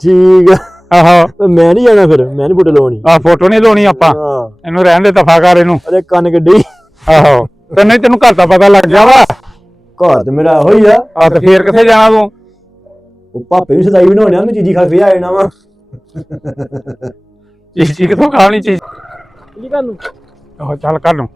ਠੀਕ ਆ। ਆਹੋ। ਤੇ ਮੈਂ ਨਹੀਂ ਜਾਣਾ ਫਿਰ ਮੈਂ ਨਹੀਂ ਫੋਟੋ ਲਵਾਉਣੀ ਆ ਫੋਟੋ ਨਹੀਂ ਲਾਉਣੀ ਆਪਾਂ। ਹਾਂ। ਇਹਨੂੰ ਰਹਿਣ ਦੇ ਦਫਾ ਕਰ ਇਹਨੂੰ। ਅਰੇ ਕੰਨ ਗੱਡੀ ਆਹੋ। ਤੇ ਨਹੀਂ ਤੈਨੂੰ ਘਰ ਦਾ ਪਤਾ ਲੱਗ ਗਿਆ ਵਾ? ਘਰ ਤੇ ਮੇਰਾ ਇਹੋ ਹੀ ਆ। ਆ ਤੇ ਫੇਰ ਕਿੱਥੇ ਜਾਣਾ ਤੂੰ? ਉਹ ਪਾਪੇ ਵੀ ਸਦਾਈ ਬਣਾਉਣਿਆ ਮੈਂ ਚੀਜੀ ਖਾ ਕੇ ਆ ਜਾਣਾ ਵਾ। ਚੀਜ਼ ਚੀਜ਼ ਕਿਥੋਂ ਖਾਣੀ ਚੀਜ਼? ਕੀ ਕਰਨ ਨੂੰ? ਆਹੋ ਚੱਲ ਕਰ ਨੂੰ।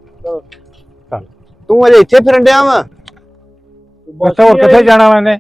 ਤੂੰ ਅਜੇ ਇੱਥੇ ਫਿਰਨ ਡਿਆ ਵਾ? ਅੱਛਾ ਹੋਰ ਕਿੱਥੇ ਜਾਣਾ ਮੈਨੇ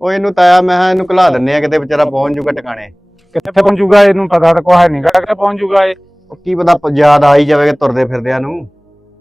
ਉਹ ਇਹਨੂੰ ਤਾਇਆ ਮੈਂ ਕਿਹਾ ਇਹਨੂੰ ਘਲਾ ਦਿੰਨੇ ਆ ਕਿਤੇ ਵਿਚਾਰਾ ਪਹੁੰਚ ਜੂਗਾ ਟਿਕਾਣੇ। ਕਿੱਥੇ ਪਹੁੰਚੂਗਾ ਇਹਨੂੰ ਪਤਾ ਤਾਂ ਕੋਈ ਹੈ ਨਹੀਂ ਕਿੱਥੇ ਪਹੁੰਚੂਗਾ ਇਹ? ਉਹ ਕੀ ਪਤਾ ਪ- ਯਾਦ ਆ ਹੀ ਜਾਵੇਗਾ ਤੁਰਦੇ ਫਿਰਦਿਆਂ ਨੂੰ।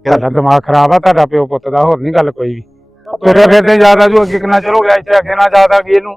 ਤੁਹਾਡਾ ਦਿਮਾਗ ਖਰਾਬ ਆ ਤੁਹਾਡਾ ਪਿਓ ਪੁੱਤ ਦਾ ਹੋਰ ਨਹੀਂ ਗੱਲ ਕੋਈ ਵੀ। ਤੁਰੇ ਫਿਰਦੇ ਜ਼ਿਆਦਾ ਜੋ ਅੱਗੇ ਕਿੰਨਾ ਚਲੋ ਗਿਆ ਇੱਥੇ ਅੱਗੇ ਨਾ ਜ਼ਿਆਦਾ ਕੀ ਇਹਨੂੰ।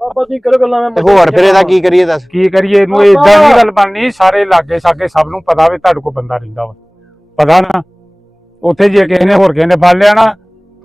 ਪਾਪਾ ਤੁਸੀਂ ਕਰੋ ਗੱਲਾਂ ਮੈਂ ਤੇ ਹੋਰ ਫਿਰ ਇਹਦਾ ਕੀ ਕਰੀਏ ਦੱਸ। ਕੀ ਕਰੀਏ ਇਹਨੂੰ ਇਦਾਂ ਨਹੀਂ ਗੱਲ ਬਣਨੀ ਸਾਰੇ ਲਾਗੇ ਸਾਗੇ ਸਭ ਨੂੰ ਪਤਾ ਵੀ ਤੁਹਾਡੇ ਕੋਲ ਬੰਦਾ ਰਹਿੰਦਾ ਵਾ। ਪਤਾ ਨਾ ਉੱਥੇ ਜੇ ਕਿਸੇ ਨੇ ਹੋਰ ਕਿਸੇ ਨੇ ਫੜ ਲਿਆ ਨਾ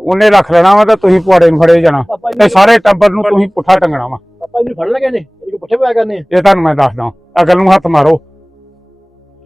ਉਹਨੇ ਰੱਖ ਲੈਣਾ ਵਾ ਤਾਂ ਤੁਸੀਂ ਪੁਆੜੇ ਨੂੰ ਫੜੇ ਜਾਣਾ। ਤੇ ਸਾਰੇ ਟੱਬਰ ਨੂੰ ਤੁਸੀਂ ਪੁੱਠਾ ਟੰਗਣਾ ਵਾ। ਪਾਪਾ ਇਹਨੂੰ ਫੜ ਲਗੇ ਨੇ ਇਹਦੇ ਕੋ ਪੁੱਠੇ ਪਿਆ ਕਰਨੇ ਇਹ ਤੁਹਾਨੂੰ ਮੈਂ ਦੱਸਦਾ ਅਕਲ ਨੂੰ ਹੱਥ ਮਾਰੋ।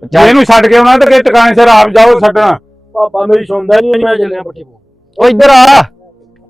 ਜੇ ਇਹਨੂੰ ਛੱਡ ਕੇ ਆਉਣਾ ਤਾਂ ਕਿ ਟਿਕਾਣੇ ਸਿਰ ਆਪ ਜਾਓ ਛੱਡਣਾ। ਪਾਪਾ ਮੇਰੀ ਸੁਣਦਾ ਨਹੀਂ ਮੈਂ ਚੱਲਿਆ ਪੁੱਠੇ ਪੋ ਉਹ ਇੱਧਰ ਆ।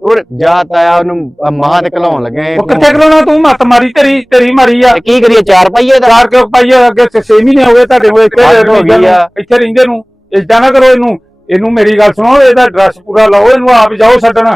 ਉਹ ਜਾ ਤਾਇਆ ਉਹਨੂੰ ਮਾਂ ਤੇ ਘਲਾਉਣ ਲੱਗੇ ਉਹ ਕਿੱਥੇ ਕਰਾਉਣਾ ਤੂੰ ਮੱਤ ਮਾਰੀ ਤੇਰੀ ਤੇਰੀ ਮਾਰੀ ਆ। ਤੇ ਕੀ ਕਰੀਏ ਚਾਰ ਪਾਈਏ ਦਾ ਚਾਰ ਕਿਉਂ ਪਾਈਏ? ਅੱਗੇ 6 ਮਹੀਨੇ ਹੋ ਗਏ ਤੁਹਾਡੇ ਕੋਲ ਇੱਥੇ ਹੱਦ ਹੋ ਗਈ ਆ। ਇੱਥੇ ਰਹਿੰਦੇ ਨੂੰ। ਇਦਾਂ ਨਾ ਕਰੋ ਇਹਨੂੰ। ਇਹਨੂੰ ਮੇਰੀ ਗੱਲ ਸੁਣੋ ਇਹਦਾ ਐਡਰੈਸ ਪੂਰਾ ਲਾਓ ਇਹਨੂੰ ਆਪ ਜਾਓ ਛੱਡਣ।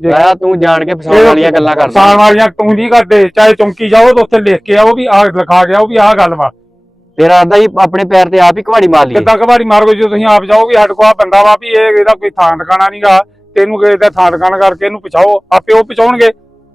ਤਾਇਆ ਤੂੰ ਜਾਣ ਕੇ ਫਸਾਉਣ ਵਾਲੀਆਂ ਗੱਲਾਂ ਕਰਦਾ। ਫਸਾਉਣ ਵਾਲੀਆਂ ਤੂੰ ਨਹੀਂ ਕਰਦੇ ਚਾਹੇ ਚੌਂਕੀ ਜਾਓ ਤਾਂ ਉੱਥੇ ਲਿਖ ਕੇ ਆਓ ਵੀ ਆਹ ਲਿਖਾ ਗਿਆ ਉਹ ਵੀ ਆਹ ਗੱਲ ਵਾ। ਤੇਰਾ ਅੱਧਾ ਹੀ ਆਪਣੇ ਪੈਰ ਤੇ ਆਪ ਹੀ ਘਵਾੜੀ ਮਾਰ ਲਈਏ ਕਿੱਦਾਂ ਕਬਾੜੀ ਮਾਰੋਗੇ ਜੇ ਤੁਸੀਂ ਆਪ ਜਾਓ ਵੀ ਸਾਡੇ ਕੋਲ ਆਹ ਬੰਦਾ ਵਾ ਵੀ ਇਹ ਇਹਦਾ ਕੋਈ ਥਾਂ ਟਿਕਾਣਾ ਨਹੀਂਗਾ ਤੈਨੂੰ ਕਿਸੇ ਦਾ ਥਾਂ ਟਿਕਾਣਾ ਕਰਕੇ ਇਹਨੂੰ ਪਹੁੰਚਾਓ। ਆਪੇ ਉਹ ਪਹੁੰਚਾਉਣਗੇ।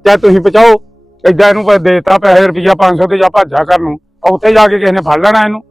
ਚਾਹੇ ਤੁਸੀਂ ਪਹੁੰਚਾਓ। ਏਦਾਂ ਇਹਨੂੰ ਦੇਤਾ ਪੈਸੇ ਰੁਪਈਆ 500 ਤੇ ਜਾਂ ਭਾਜਾ ਕਰਨ ਨੂੰ। ਆ ਉੱਥੇ ਜਾ ਕੇ ਕਿਸੇ ਨੇ ਫੜ ਲੈਣਾ ਇਹਨੂੰ।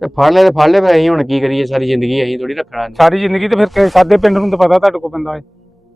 ਤੇ ਫੜ ਲੈ ਤੇ ਫੜ ਲੈ ਫਿਰ ਅਸੀਂ ਹੁਣ ਕੀ ਕਰੀਏ? ਸਾਰੀ ਜ਼ਿੰਦਗੀ ਅਸੀਂ ਥੋੜੀ ਰੱਖਣਾ। ਸਾਰੀ ਜ਼ਿੰਦਗੀ ਤੇ ਫਿਰ ਕਿਸੇ ਸਾਦੇ ਪਿੰਡ ਨੂੰ ਤਾਂ ਪਤਾ ਤੁਹਾਡੇ ਕੋਲ ਬੰਦਾ ਹੈ।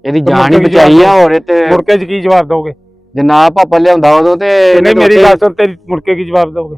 ਇਹਦੀ ਤੇ ਜਾਨ ਹੀ ਬਚਾਈ ਆ ਹੋਰ ਤੇ ਮੁੜ ਕੇ 'ਚ ਕੀ ਜਵਾਬ ਦੋਗੇ ਜੇ ਨਾ ਪਾਪਾ ਲਿਆਉਂਦਾ ਉਦੋਂ ਤੇ ਨਹੀਂ ਮੇਰੀ ਗੱਲ ਸੁਣ ਤੇਰੀ ਮੁੜ ਕੇ ਕੀ ਜਵਾਬ ਦੋਗੇ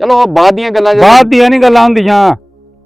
ਚਲੋ ਬਾਅਦ ਦੀਆਂ ਗੱਲਾਂ ਬਾਅਦ ਦੀਆਂ ਨਹੀਂ ਗੱਲਾਂ ਹੁੰਦੀਆਂ।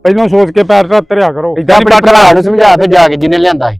ਪਹਿਲਾਂ ਸੋਚ ਕੇ ਪੈਰ ਤੇ ਧਰਿਆ ਕਰੋ। ਨਹੀਂ ਆਪਣੇ ਭਰਾ ਨੂੰ ਸਮਝਾ ਫਿਰ ਜਾ ਕੇ ਜਿਹਨੇ ਲਿਆਂਦਾ ਸੀ।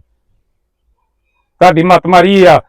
ਤੁਹਾਡੀ ਮੱਤ ਮਾਰੀ ਆ।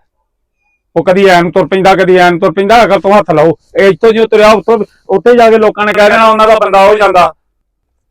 ਉਹ ਕਦੀ ਐਨ ਤੁਰ ਪੈਂਦਾ ਕਦੀ ਐਨ ਤੁਰ ਪੈਂਦਾ ਅਗਰ ਤੂੰ ਹੱਥ ਲਾਓ ਇਹ ਇੱਥੋਂ ਜਿਉ ਤੁਰਿਆ ਉੱਥੋਂ ਉੱਥੇ ਜਾ ਕੇ ਲੋਕਾਂ ਨੇ ਕਹਿ ਦੇਣਾ ਉਹਨਾਂ ਦਾ ਬੰਦਾ ਹੋ ਜਾਂਦਾ।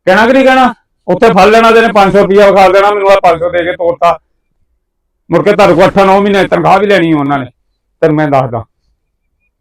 ਕਹਿਣਾ ਕਿ ਨਹੀਂ ਕਹਿਣਾ? ਉੱਥੇ ਫੜ ਲੈਣਾ ਤੇਨੇ 500 ਰੁਪਇਆ ਵਿਖਾ ਦੇਣਾ ਮੈਨੂੰ ਆ 500 ਦੇ ਕੇ ਤੋਰਤਾ। ਮੁੜ ਕੇ ਤੁਹਾਡੇ ਕੋਲ 8-9 ਮਹੀਨੇ ਦੀ ਤਨਖਾਹ ਵੀ ਲੈਣੀ ਉਹਨਾਂ ਨੇ। ਤੈਨੂੰ ਮੈਂ ਦੱਸਦਾ।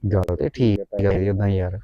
ਗੱਲ ਤੇ ਠੀਕ ਹੈ ਉਦਾਂ ਯਾਰ।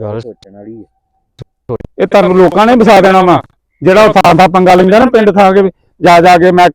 ਗੱਲ ਸੋਚਣ ਵਾਲੀ ਹੈ ਇਹ ਤੁਹਾਨੂੰ ਲੋਕਾਂ ਨੇ ਵਸਾ ਦੇਣਾ ਵਾ। ਜਿਹੜਾ ਉਹ ਥਾਂ ਥਾਂ ਪੰਗਾ ਲੈਂਦਾ ਨਾ ਪਿੰਡ ਥਾਂ ਕੇ ਜਾ ਜਾ ਕੇ ਮੈਂ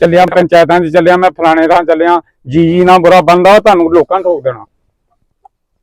ਚੱਲਿਆ ਪੰਚਾਇਤਾਂ 'ਚ ਚੱਲਿਆ ਮੈਂ ਫਲਾਣੇ ਥਾਂ ਚੱਲਿਆ। ਜੀ ਜੀ ਨਾ ਬੁਰਾ ਬੰਦਾ ਤੁਹਾਨੂੰ ਲੋਕਾਂ ਠੋਕ ਦੇਣਾ।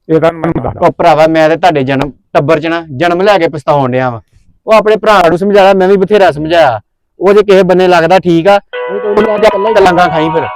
ਇਹ ਤਾਂ ਮੈਨੂੰ ਦੱਸ। ਉਹ ਭਰਾਵਾ ਮੈਂ ਤੇ ਤੁਹਾਡੇ ਜਨਮ ਟੱਬਰ ਚ ਨਾ ਜਨਮ ਲੈ ਕੇ ਪਛਤਾਉਣ ਡਿਆ ਵਾ। ਉਹ ਆਪਣੇ ਭਰਾ ਨੂੰ ਸਮਝਾਇਆ ਮੈਂ ਵੀ ਬਥੇਰਾ ਸਮਝਾਇਆ। ਉਹ ਜੇ ਕਿਸੇ ਬੰਨੇ ਲੱਗਦਾ ਠੀਕ ਆ ਨਹੀਂ ਤਾਂ ਉਹਨੂੰ ਕਹਿੰਦਾ ਕੱਲਾ ਹੀ ਲੰਗਾ ਖਾਈ ਫਿਰ।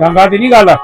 ਗੰਗਾ ਦੀ ਨਹੀਂ ਗੱਲ।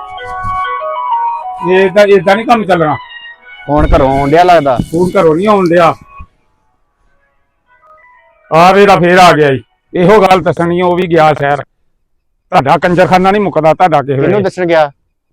ਇਹ ਤਾਂ ਇਦਾਂ ਨਹੀਂ ਕੰਮ ਚੱਲਣਾ। ਹੁਣ ਘਰੋਂ ਆਉਣ ਡਿਆ ਲੱਗਦਾ। ਫੋਨ ਘਰੋਂ ਨਹੀਂ ਆਉਣ ਡਿਆ। ਆ ਵੇਰਾ ਫੇਰ ਆ ਗਿਆ ਜੀ। ਇਹੋ ਗੱਲ ਦੱਸਣੀ ਉਹ ਵੀ ਗਿਆ ਸ਼ਹਿਰ। ਤੁਹਾਡਾ ਕੰਜਰਖਾਨਾ ਨਹੀਂ ਮੁੱਕਦਾ ਤੁਹਾਡਾ ਕਿਸੇ ਵੇਲੇ। ਦੱਸਣ ਗਿਆ?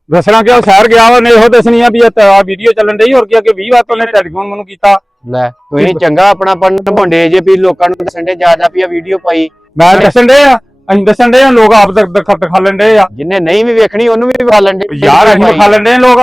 ਦੱਸਣਾ ਕਿ ਉਹ ਸ਼ਹਿਰ ਗਿਆ ਉਹਨੇ ਇਹੋ ਦੱਸਣੀ ਆ ਵੀ ਤਾਂ ਵੀਡੀਓ ਚੱਲਣ ਡਈ ਹੋਰ ਕੀ ਅੱਗੇ 20 ਵਾਰ ਤੋਂ ਉਹਨੇ ਟੈਲੀਫੋਨ ਮੈਨੂੰ ਕੀਤਾ। ਲੈ ਤੁਸੀਂ ਚੰਗਾ ਆਪਣਾ ਪਨ ਭੰਡੇ ਜੇ ਵੀ ਲੋਕਾਂ ਨੂੰ ਦੱਸਣ ਦੇ ਜਾ ਜਾ ਵੀ ਆ ਵੀਡੀਓ ਪਾਈ। ਮੈਂ ਦੱਸਣ ਡੇ ਆ ਅਸੀਂ ਦੱਸਣ ਡੇ ਆ ਲੋਕ ਆਪ ਤੱਕ ਦਖਤ ਖਾ ਲੈਂਦੇ ਆ। ਜਿੰਨੇ ਨਹੀਂ ਵੀ ਵੇਖਣੀ ਉਹਨੂੰ ਵੀ ਵਿਖਾ ਲੈਣ ਦੇ ਯਾਰ ਅਸੀਂ ਖਾ ਲੈਂਦੇ ਆ ਲੋਕ।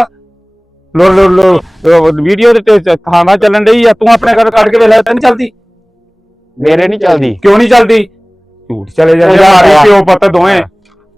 ਲੋ ਲੋ ਲੋ ਵੀਡੀਓ ਦੇ ਤੇ ਖਾਣਾ ਚੱਲਣ ਡਈ ਆ ਤੂੰ ਆਪਣੇ ਘਰ ਕੱਢ ਕੇ ਵੇਖ ਲੈ ਤੈਨੂੰ ਚੱਲਦੀ। ਮੇਰੇ ਨਹੀਂ ਚੱਲਦੀ। ਕਿਉਂ ਨਹੀਂ ਚੱਲਦੀ? ਝੂਠ ਚਲੇ ਜਾਂਦੇ ਯਾਰ ਮਾਰੇ ਆ। ਪਿਓ ਪੁੱਤ ਦੋਵੇਂ।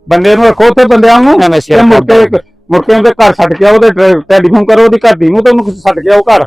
ਬੰਦੇ ਨੂੰ ਰੱਖੋ ਉੱਥੇ ਬੰਦਿਆਂ ਨੂੰ। ਸਿਰ ਤੇ ਮੁੜ ਕੇ ਖਾਂਦਾ। ਮੁੜ ਕੇ ਉਹਦੇ ਘਰ ਛੱਡ ਕੇ ਆਓ ਟੈਲੀਫੋਨ ਕਰੋ ਉਹਦੀ ਘਰ ਦੀ ਨੂੰ ਤੇ ਉਹਨੂੰ ਛੱਡ ਕੇ ਆਓ ਘਰ।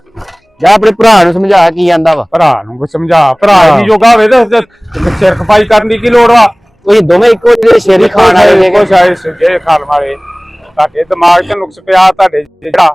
ਜਾਂ ਆਪਣੇ ਭਰਾ ਨੂੰ ਸਮਝਾ ਕੀ ਜਾਂਦਾ ਵਾ। ਭਰਾ ਨੂੰ ਕੋਈ ਸਮਝਾ ਭਰਾ ਹਾਂ। ਨਹੀਂ ਜੋਗਾ ਹੋਵੇ ਤੇ ਤੇ ਸਿਰ ਖਪਾਈ ਕਰਨ ਦੀ ਕੀ ਲੋੜ ਵਾ? ਤੁਸੀਂ ਦੋਵੇਂ ਇੱਕੋ ਜਿਹੇ ਸ਼ੇਰੀ ਖਾਣ ਵਾਲੇ ਨੇ ਕੋਈ ਸ਼ਾਇਦ ਸੁਝੇ ਖਾਣ ਵਾਲੇ। ਤੁਹਾਡੇ ਦਿਮਾਗ 'ਚ ਨੁਕਸ ਪਿਆ ਤੁਹਾਡੇ ਜਿਹੜਾ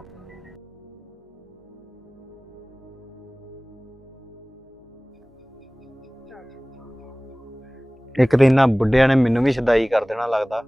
ਇੱਕ ਤਾਂ ਨਾ ਬੁੱਢਿਆਂ ਨੇ ਮੈਨੂੰ ਵੀ ਸ਼ਦਾਈ ਕਰ ਦੇਣਾ ਲੱਗਦਾ।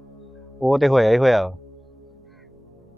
ਉਹ ਤੇ ਹੋਇਆ ਹੀ ਹੋਇਆ ਵਾ।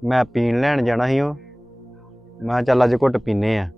ਮੈਂ ਪੀਣ ਲੈਣ ਜਾਣਾ ਸੀ ਉਹ। ਮੈਂ ਕਿਹਾ ਚੱਲ ਅੱਜ ਘੁੱਟ ਪੀਨੇ ਆ।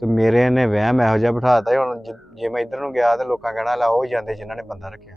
ਤੇ ਮੇਰੇ ਨੇ ਵਹਿਮ ਇਹੋ ਜਿਹਾ ਬਿਠਾਤਾ ਹੁਣ ਜੇ- ਜੇ ਮੈਂ ਇੱਧਰ ਨੂੰ ਗਿਆ ਤੇ ਲੋਕਾਂ ਕਹਿਣਾ, ਲਾ ਉਹ ਹੀ ਜਾਂਦੇ ਜਿਨ੍ਹਾਂ ਨੇ ਬੰਦਾ ਰੱਖਿਆ।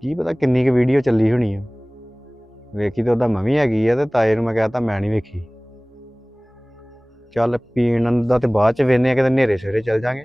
ਕੀ ਪਤਾ ਕਿੰਨੀ ਕੁ ਵੀਡੀਓ ਚੱਲੀ ਹੋਣੀ ਆ। ਵੇਖੀ ਤਾਂ ਉਹਦਾ ਮੰਮੀ ਹੈਗੀ ਆ ਤੇ ਤਾਏ ਨੂੰ ਮੈਂ ਕਹਤਾ ਮੈਂ ਨਹੀਂ ਵੇਖੀ। ਚੱਲ ਪੀਣ ਦਾ ਤੇ ਬਾਅਦ ਚ ਵੇਨੇ ਆ, ਕਿਤੇ ਨੇਰੇ ਸਵੇਰੇ ਚੱਲ ਜਾਾਂਗੇ।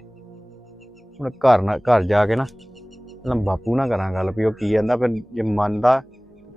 ਹੁਣ ਘਰ ਨਾ ਘਰ ਜਾ ਕੇ ਨਾ ਪਹਿਲਾਂ ਬਾਪੂ ਨਾਲ ਕਰਾਂ ਗੱਲ ਵੀ ਉਹ ਕੀ ਕਹਿੰਦਾ, ਫਿਰ ਜੇ ਮੰਨਦਾ,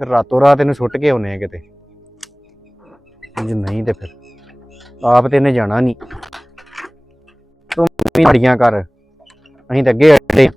ਫਿਰ ਰਾਤੋਂ ਰਾਤ ਇਹਨੂੰ ਸੁੱਟ ਕੇ ਆਉਨੇ ਆ ਕਿਤੇ। ਜੇ ਨਹੀਂ ਤੇ ਫਿਰ ਆਪ ਤੇ ਇਹਨੇ ਜਾਣਾ ਨਹੀਂ। ਤੂੰ ਵੀ ਬੜੀਆਂ ਕਰ, ਅਸੀਂ ਤਾਂ ਅੱਗੇ ਅੜੇ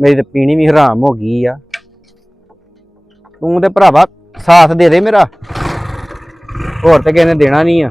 ਮੇਰੀ ਤਾਂ ਪੀਣੀ ਵੀ ਹਰਾਮ ਹੋ ਗਈ ਆ। ਤੂੰ ਤੇ ਭਰਾਵਾ ਸਾਥ ਦੇ ਦੇ ਮੇਰਾ। ਹੋਰ ਤੇ ਕਿਸੇ ਨੇ ਦੇਣਾ ਨਹੀਂ ਆ।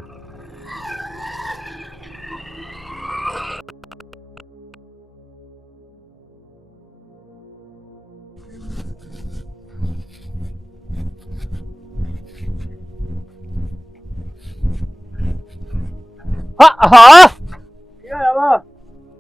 ਹਾਂ ਹਾਂ। ਕੀ ਹੋਇਆ ਵਾ?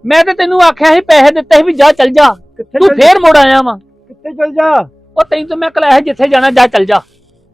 ਮੈਂ ਤੇ ਤੈਨੂੰ ਆਖਿਆ ਸੀ ਪੈਸੇ ਦਿੱਤੇ ਸੀ ਵੀ ਜਾ ਚੱਲ ਜਾ। ਕਿੱਥੇ ਤੂੰ ਚੱਲ- ਫੇਰ ਮੁੜ ਆਇਆ ਵਾ। ਕਿੱਥੇ ਚੱਲ ਜਾ? ਉਹ ਤੈਨੂੰ ਤਾਂ ਮੈਂ ਕਲਾਇਆ ਜਿੱਥੇ ਜਾਣਾ ਜਾ ਚੱਲ ਜਾ।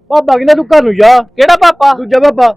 ਪਾਪਾ ਕਹਿੰਦਾ ਤੂੰ ਘਰ ਨੂੰ ਜਾ? ਕਿਹੜਾ ਪਾਪਾ? ਦੂਜਾ ਪਾਪਾ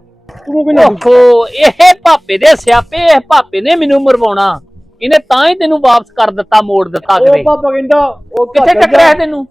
ਤੂੰ ਕਹਿੰਦਾ ਓਹੋ ਇਹ ਭਾਪੇ ਦੇ ਸਿਆਪੇ ਇਹ ਭਾਪੇ ਨੇ ਮੈਨੂੰ ਮਰਵਾਉਣਾ। ਇਹਨੇ ਤਾਂ ਹੀ ਤੈਨੂੰ ਵਾਪਸ ਕਰ ਦਿੱਤਾ ਮੋੜ ਦਿੱਤਾ ਉਹ ਕਿਤੇ ਪਾਪਾ ਕਹਿੰਦਾ ਉਹ ਕਿੱਥੇ ਟੱਕਰਿਆ। ਤੈਨੂੰ?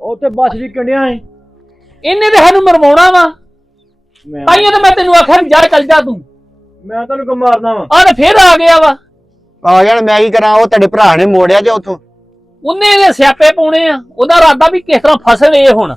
ਉਹ ਤੇ ਬੱਸ ਦੀ ਕੰਡਿਆ ਹੈ ਇਹਨੇ ਤੇ ਸਾਨੂੰ ਮਰਵਾਉਣਾ ਵਾ। ਤਾਈਆਂ ਤਾਂ ਮੈਂ ਤੈਨੂੰ ਆਖਿਆ ਵੀ ਜਾ ਚੱਲ ਜਾ ਤੂੰ। ਮੈਂ ਤੈਨੂੰ ਕੋ ਮਾਰਨਾ ਵਾ? ਆਹ ਤੇ ਫੇਰ ਆ ਗਿਆ ਵਾ। ਆ ਜਾਣ ਮੈਂ ਕੀ ਕਰਾਂ ਉਹ ਤੁਹਾਡੇ ਭਰਾ ਨੇ ਮੋੜਿਆ ਜਾਂ ਉਥੋਂ। ਉਹਨੇ ਇਹਦੇ ਸਿਆਪੇ ਪਾਉਣੇ ਆ। ਉਹਦਾ ਇਰਾਦਾ ਵੀ ਕਿਸ ਤਰ੍ਹਾਂ ਫਸਣ ਇਹ ਹੁਣ।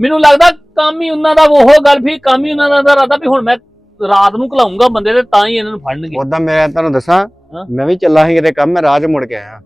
ਮੈਨੂੰ ਲੱਗਦਾ ਕੰਮ ਹੀ ਉਹਨਾਂ ਦਾ ਉਹ ਗੱਲ ਵੀ ਕੰਮ ਹੀ ਉਹਨਾਂ ਦਾ ਦਾ ਇਰਾਦਾ ਵੀ ਹੁਣ ਮੈਂ ਰਾਤ ਨੂੰ ਘਲਾਉਂਗਾ ਬੰਦੇ ਤੇ ਤਾਂ ਹੀ ਇਹਨਾਂ ਨੂੰ ਫੜਨਗੇ। ਉਦਾਂ ਮੈਂ ਤੁਹਾਨੂੰ ਦੱਸਾਂ ਹਾਂ। ਮੈਂ ਵੀ ਚੱਲਾ ਸੀ ਕਿਤੇ ਕੰਮ ਮੈਂ 'ਚ ਮੁੜ ਕੇ ਆਇਆ।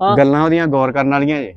ਹਾਂ। ਗੱਲਾਂ ਉਹਦੀਆਂ ਗੌਰ ਕਰਨ ਵਾਲੀਆਂ ਜੇ।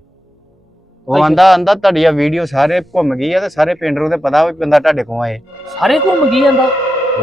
ਉਹ ਅੱਛਾ। ਆਂਦਾ ਆਂਦਾ ਤੁਹਾਡੀ ਆ ਵੀਡੀਓ ਸਾਰੇ ਘੁੰਮ ਗਈ ਆ ਤੇ ਸਾਰੇ ਪਿੰਡ ਨੂੰ ਤੇ ਪਤਾ ਵੀ ਬੰਦਾ ਤੁਹਾਡੇ ਕੋਲ ਆਏ। ਸਾਰੇ ਘੁੰਮ ਗਈ ਜਾਂਦਾ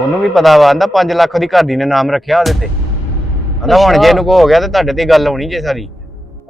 ਉਹਨੂੰ ਵੀ ਪਤਾ ਵਾ ਆਂਦਾ 5 ਲੱਖ ਦੀ ਘਰ ਦੀ ਨੇ ਨਾਮ ਰੱਖਿਆ ਉਹਦੇ ਤੇ। ਆਂਦਾ ਹੁਣ ਅੱਛਾ। ਜੇ ਇਹਨੂੰ ਕੋ ਹੋ ਗਿਆ ਤੇ ਤੁਹਾਡੇ ਤੇ ਗੱਲ ਹੋਣੀ ਜੇ ਸਾਰੀ।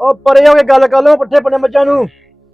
ਉਹ ਪਰੇ ਹੋ ਕੇ ਗੱਲ ਕਰ ਲਓ ਪੱਠੇ ਪਣੇ ਬੱਚਿਆਂ ਨੂੰ।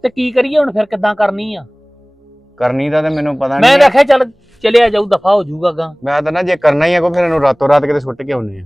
ਤੇ ਕੀ ਕਰੀਏ ਹੁਣ ਫਿਰ ਕਿੱਦਾਂ ਕਰਨੀ ਆ? ਕਰਨੀ ਦਾ ਤੇ ਮੈਨੂੰ ਪਤਾ ਮੈਂ ਨਹੀਂ ਰੱਖਿਆ ਚੱਲ ਚਲਿਆ ਜਾਊ ਦਫਾ ਹੋ ਜਾਊਗਾ ਗਾ। ਮੈਂ ਤਾਂ ਨਾ ਜੇ ਕਰਨਾ ਹੀ ਆ ਕੋ ਫਿਰ ਇਹਨੂੰ ਰਾਤੋਂ ਰਾਤ ਕਿਤੇ ਸੁੱਟ ਕੇ ਆਉਨੇ ਆ।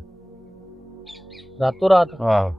ਰਾਤੋਂ ਰਾਤ? ਆਹੋ।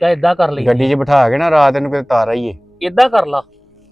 ਚਾਹੇ ਇਦਾਂ ਕਰ ਲਈ ਗੱਡੀ 'ਚ ਬਿਠਾ ਕੇ ਨਾ ਰਾਤ ਇਹਨੂੰ ਕਿਤੇ ਤਾਰ ਆਈਏ। ਇਦਾਂ ਕਰ ਲਾ।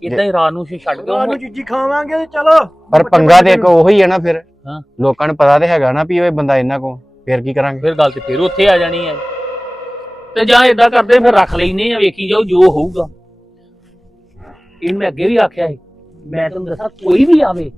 ਇਦਾਂ ਹੀ ਰਾਤ ਨੂੰ ਛੇ ਛੱਡ ਕੇ ਰਾਤ ਨੂੰ ਚੀਜੀ ਖਾਵਾਂਗੇ ਤੇ ਚਲੋ। ਪਰ ਪੰਗਾ ਤੇ ਇੱਕ ਉਹੀ ਹੈ ਨਾ ਫਿਰ। ਹਾਂ। ਲੋਕਾਂ ਨੂੰ ਪਤਾ ਤੇ ਹੈਗਾ ਨਾ ਵੀ ਉਹ ਬੰਦਾ ਇਹਨਾਂ ਕੋ ਫਿਰ ਕੀ ਕਰਾਂਗੇ? ਫਿਰ ਗੱਲ ਤੇ ਫਿਰ ਉੱਥੇ ਆ ਜਾਣੀ ਹੈ। ਤੇ ਜਾਂ ਇਦਾਂ ਕਰਦੇ ਫਿਰ ਰੱਖ ਲੈਨੇ ਆ ਵੇਖੀ ਜਾਓ ਜੋ ਹੋਊਗਾ। ਇਹਨੂੰ ਮੈਂ ਅੱਗੇ ਵੀ ਆਖਿਆ ਸੀ। ਮੈਂ ਤੁਹਾਨੂੰ ਦੱਸਾਂ ਕੋਈ ਵੀ ਆਵੇ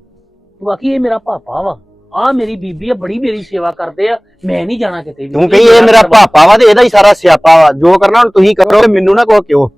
ਤੂੰ ਆਖੀ ਇਹ ਮੇਰਾ ਪਾਪਾ ਵਾ। ਆ ਮੇਰੀ ਬੀਬੀ ਆ ਬੜੀ ਮੇਰੀ ਸੇਵਾ ਕਰਦੇ ਆ ਮੈਂ ਨਹੀਂ ਜਾਣਾ ਕਿਤੇ ਵੀ। ਤੂੰ ਕਹੀ ਇਹ ਮੇਰਾ ਪਾਪਾ ਵਾ ਤੇ ਇਹਦਾ ਹੀ ਸਾਰਾ ਸਿਆਪਾ ਵਾ। ਜੋ ਕਰਨਾ ਹੁਣ ਤੁਸੀਂ ਕਰੋ ਤੇ ਮੈਨੂੰ ਨਾ ਕਹੋ ਕਿਉਂ।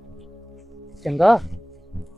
ਚੰਗਾ।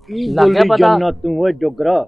ਕੀ ਲੱਗ ਗਿਆ ਪਤਾ? ਜਾਨਾ ਤੂੰ ਓਏ ਜੋਗਰਾ?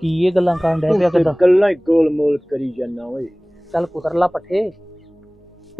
ਕੀ ਇਹ ਗੱਲਾਂ ਕਰਨ ਡਿਆ ਪਿਆ ਤੂੰ ਕਿਦਾਂ ਤੇ ਗੱਲਾਂ ਹੀ ਗੋਲ ਮੋਲ ਕਰੀ ਜਾਨਾ ਓਏ। ਚੱਲ ਕੁਤਰ ਲਾ ਪੱਠੇ।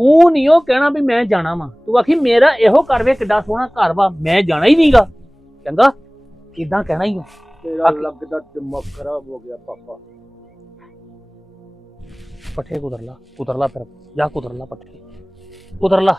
ਤੂੰ ਨਹੀਂ ਉਹ ਕਹਿਣਾ ਵੀ ਮੈਂ ਜਾਣਾ ਵਾ। ਤੂੰ ਆਖੀ ਮੇਰਾ ਇਹੋ ਕਰਵੇ ਕਿੱਡਾ ਸੋਹਣਾ ਘਰ ਵਾ ਮੈਂ ਜਾਣਾ ਹੀ ਨਹੀਂਗਾ। ਚੰਗਾ ਇਦਾਂ ਕਹਿਣਾ ਹੀ ਆ। ਤੇਰਾ ਲੱਗਦਾ ਦਿਮਾਗ ਖਰਾਬ ਹੋ ਗਿਆ ਪਾਪਾ। ਪੱਠੇ ਕੁਤਰ ਲਾ ਕੁਤਰ ਲਾ ਫਿਰ ਜਾ ਕੁਤਰ ਲਾ ਪੱਠੇ। ਕੁਤਰ ਲਾ।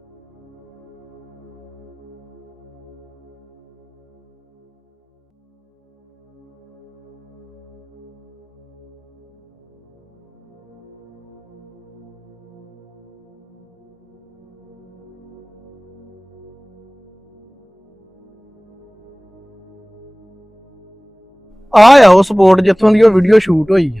ਆ ਆ ਉਹ ਸਪੋਰਟ ਜਿੱਥੋਂ ਦੀ ਉਹ ਵੀਡੀਓ ਸ਼ੂਟ ਹੋਈ ਆ।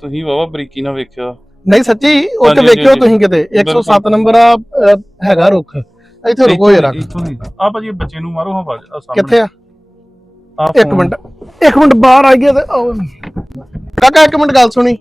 ਤੁਸੀਂ ਵਾਵਾ ਬਰੀਕੀ ਨਾਲ ਵੇਖਿਆ। ਨਹੀਂ ਸੱਚੀ ਉੱਥੇ ਹਾਂਜੀ, ਵੇਖਿਓ ਹਾਂਜੀ। ਤੁਸੀਂ ਕਿਤੇ। 107 ਨੰਬਰ ਆ ਅ, ਹੈਗਾ ਰੁੱਖ। ਇੱਥੇ ਰੁਕੋ ਜਰਾ। ਆ ਭਾਜੀ ਬੱਚੇ ਨੂੰ ਮਾਰੋ ਹਾਂ ਬਾਜ ਆ ਸਾਹਮਣੇ। ਕਿੱਥੇ ਆ? ਆਹ ਇੱਕ phone। ਮਿੰਟ ਇੱਕ ਮਿੰਟ ਬਾਹਰ ਆ ਗਿਆ ਤੇ ਆਓ। ਕਾਕਾ ਇੱਕ ਮਿੰਟ ਗੱਲ ਸੁਣੀ।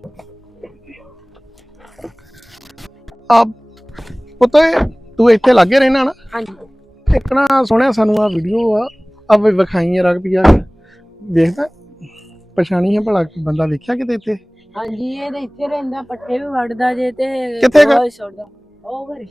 ਆ ਪੁੱਤ ਤੂੰ ਇੱਥੇ ਲੱਗੇ ਰਹਿਣਾ ਨਾ। ਹਾਂਜੀ। ਇੱਕ ਨਾ ਸੁਣਿਆ ਸਾਨੂੰ ਆ ਵੀਡੀਓ ਆ। ਆ ਵੀ ਵਿਖਾਈ ਆ ਰਗਪੀਆ ਵੇਖਦਾ? ਪਛਾਣੀ ਹੈ ਭਲਾ ਬੰਦਾ ਵੇਖਿਆ ਕਿਤੇ ਇੱਥੇ? ਹਾਂਜੀ ਇਹ ਤਾਂ ਇੱਥੇ ਰਹਿੰਦਾ ਪੱਠੇ ਵੀ ਵੜਦਾ ਜੇ ਤੇ ਕਿੱਥੇ ਗਾ? ਉਹ ਘਰੇ।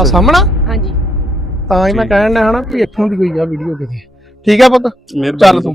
ਆ ਸਾਹਮਣਾ? ਹਾਂਜੀ। ਤਾਂ ਹੀ ਮੈਂ। ਕਹਿਣ ਡਿਆ ਹਨਾ ਵੀ ਇੱਥੋਂ ਦੀ ਕੋਈ ਆ ਵੀਡੀਓ ਕਿਤੇ। ਠੀਕ ਆ ਪੁੱਤ ਚੱਲ ਤੂੰ।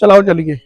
ਚਲਾਓ ਚੱਲੀਏ।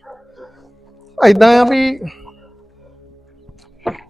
ਐਦਾਂ ਆ ਵੀ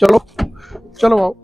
ਚਲੋ ਚਲੋ ਆਓ।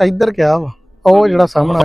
ਇੱਧਰ ਕਿਆ ਵਾ? ਉਹ ਜਿਹੜਾ ਸਾਹਮਣਾ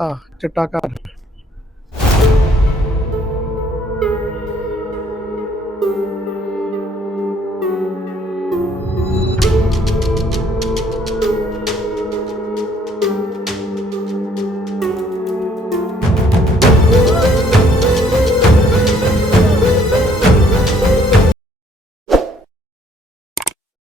ਆ ਆ ਚਿੱਟਾ ਘਰ।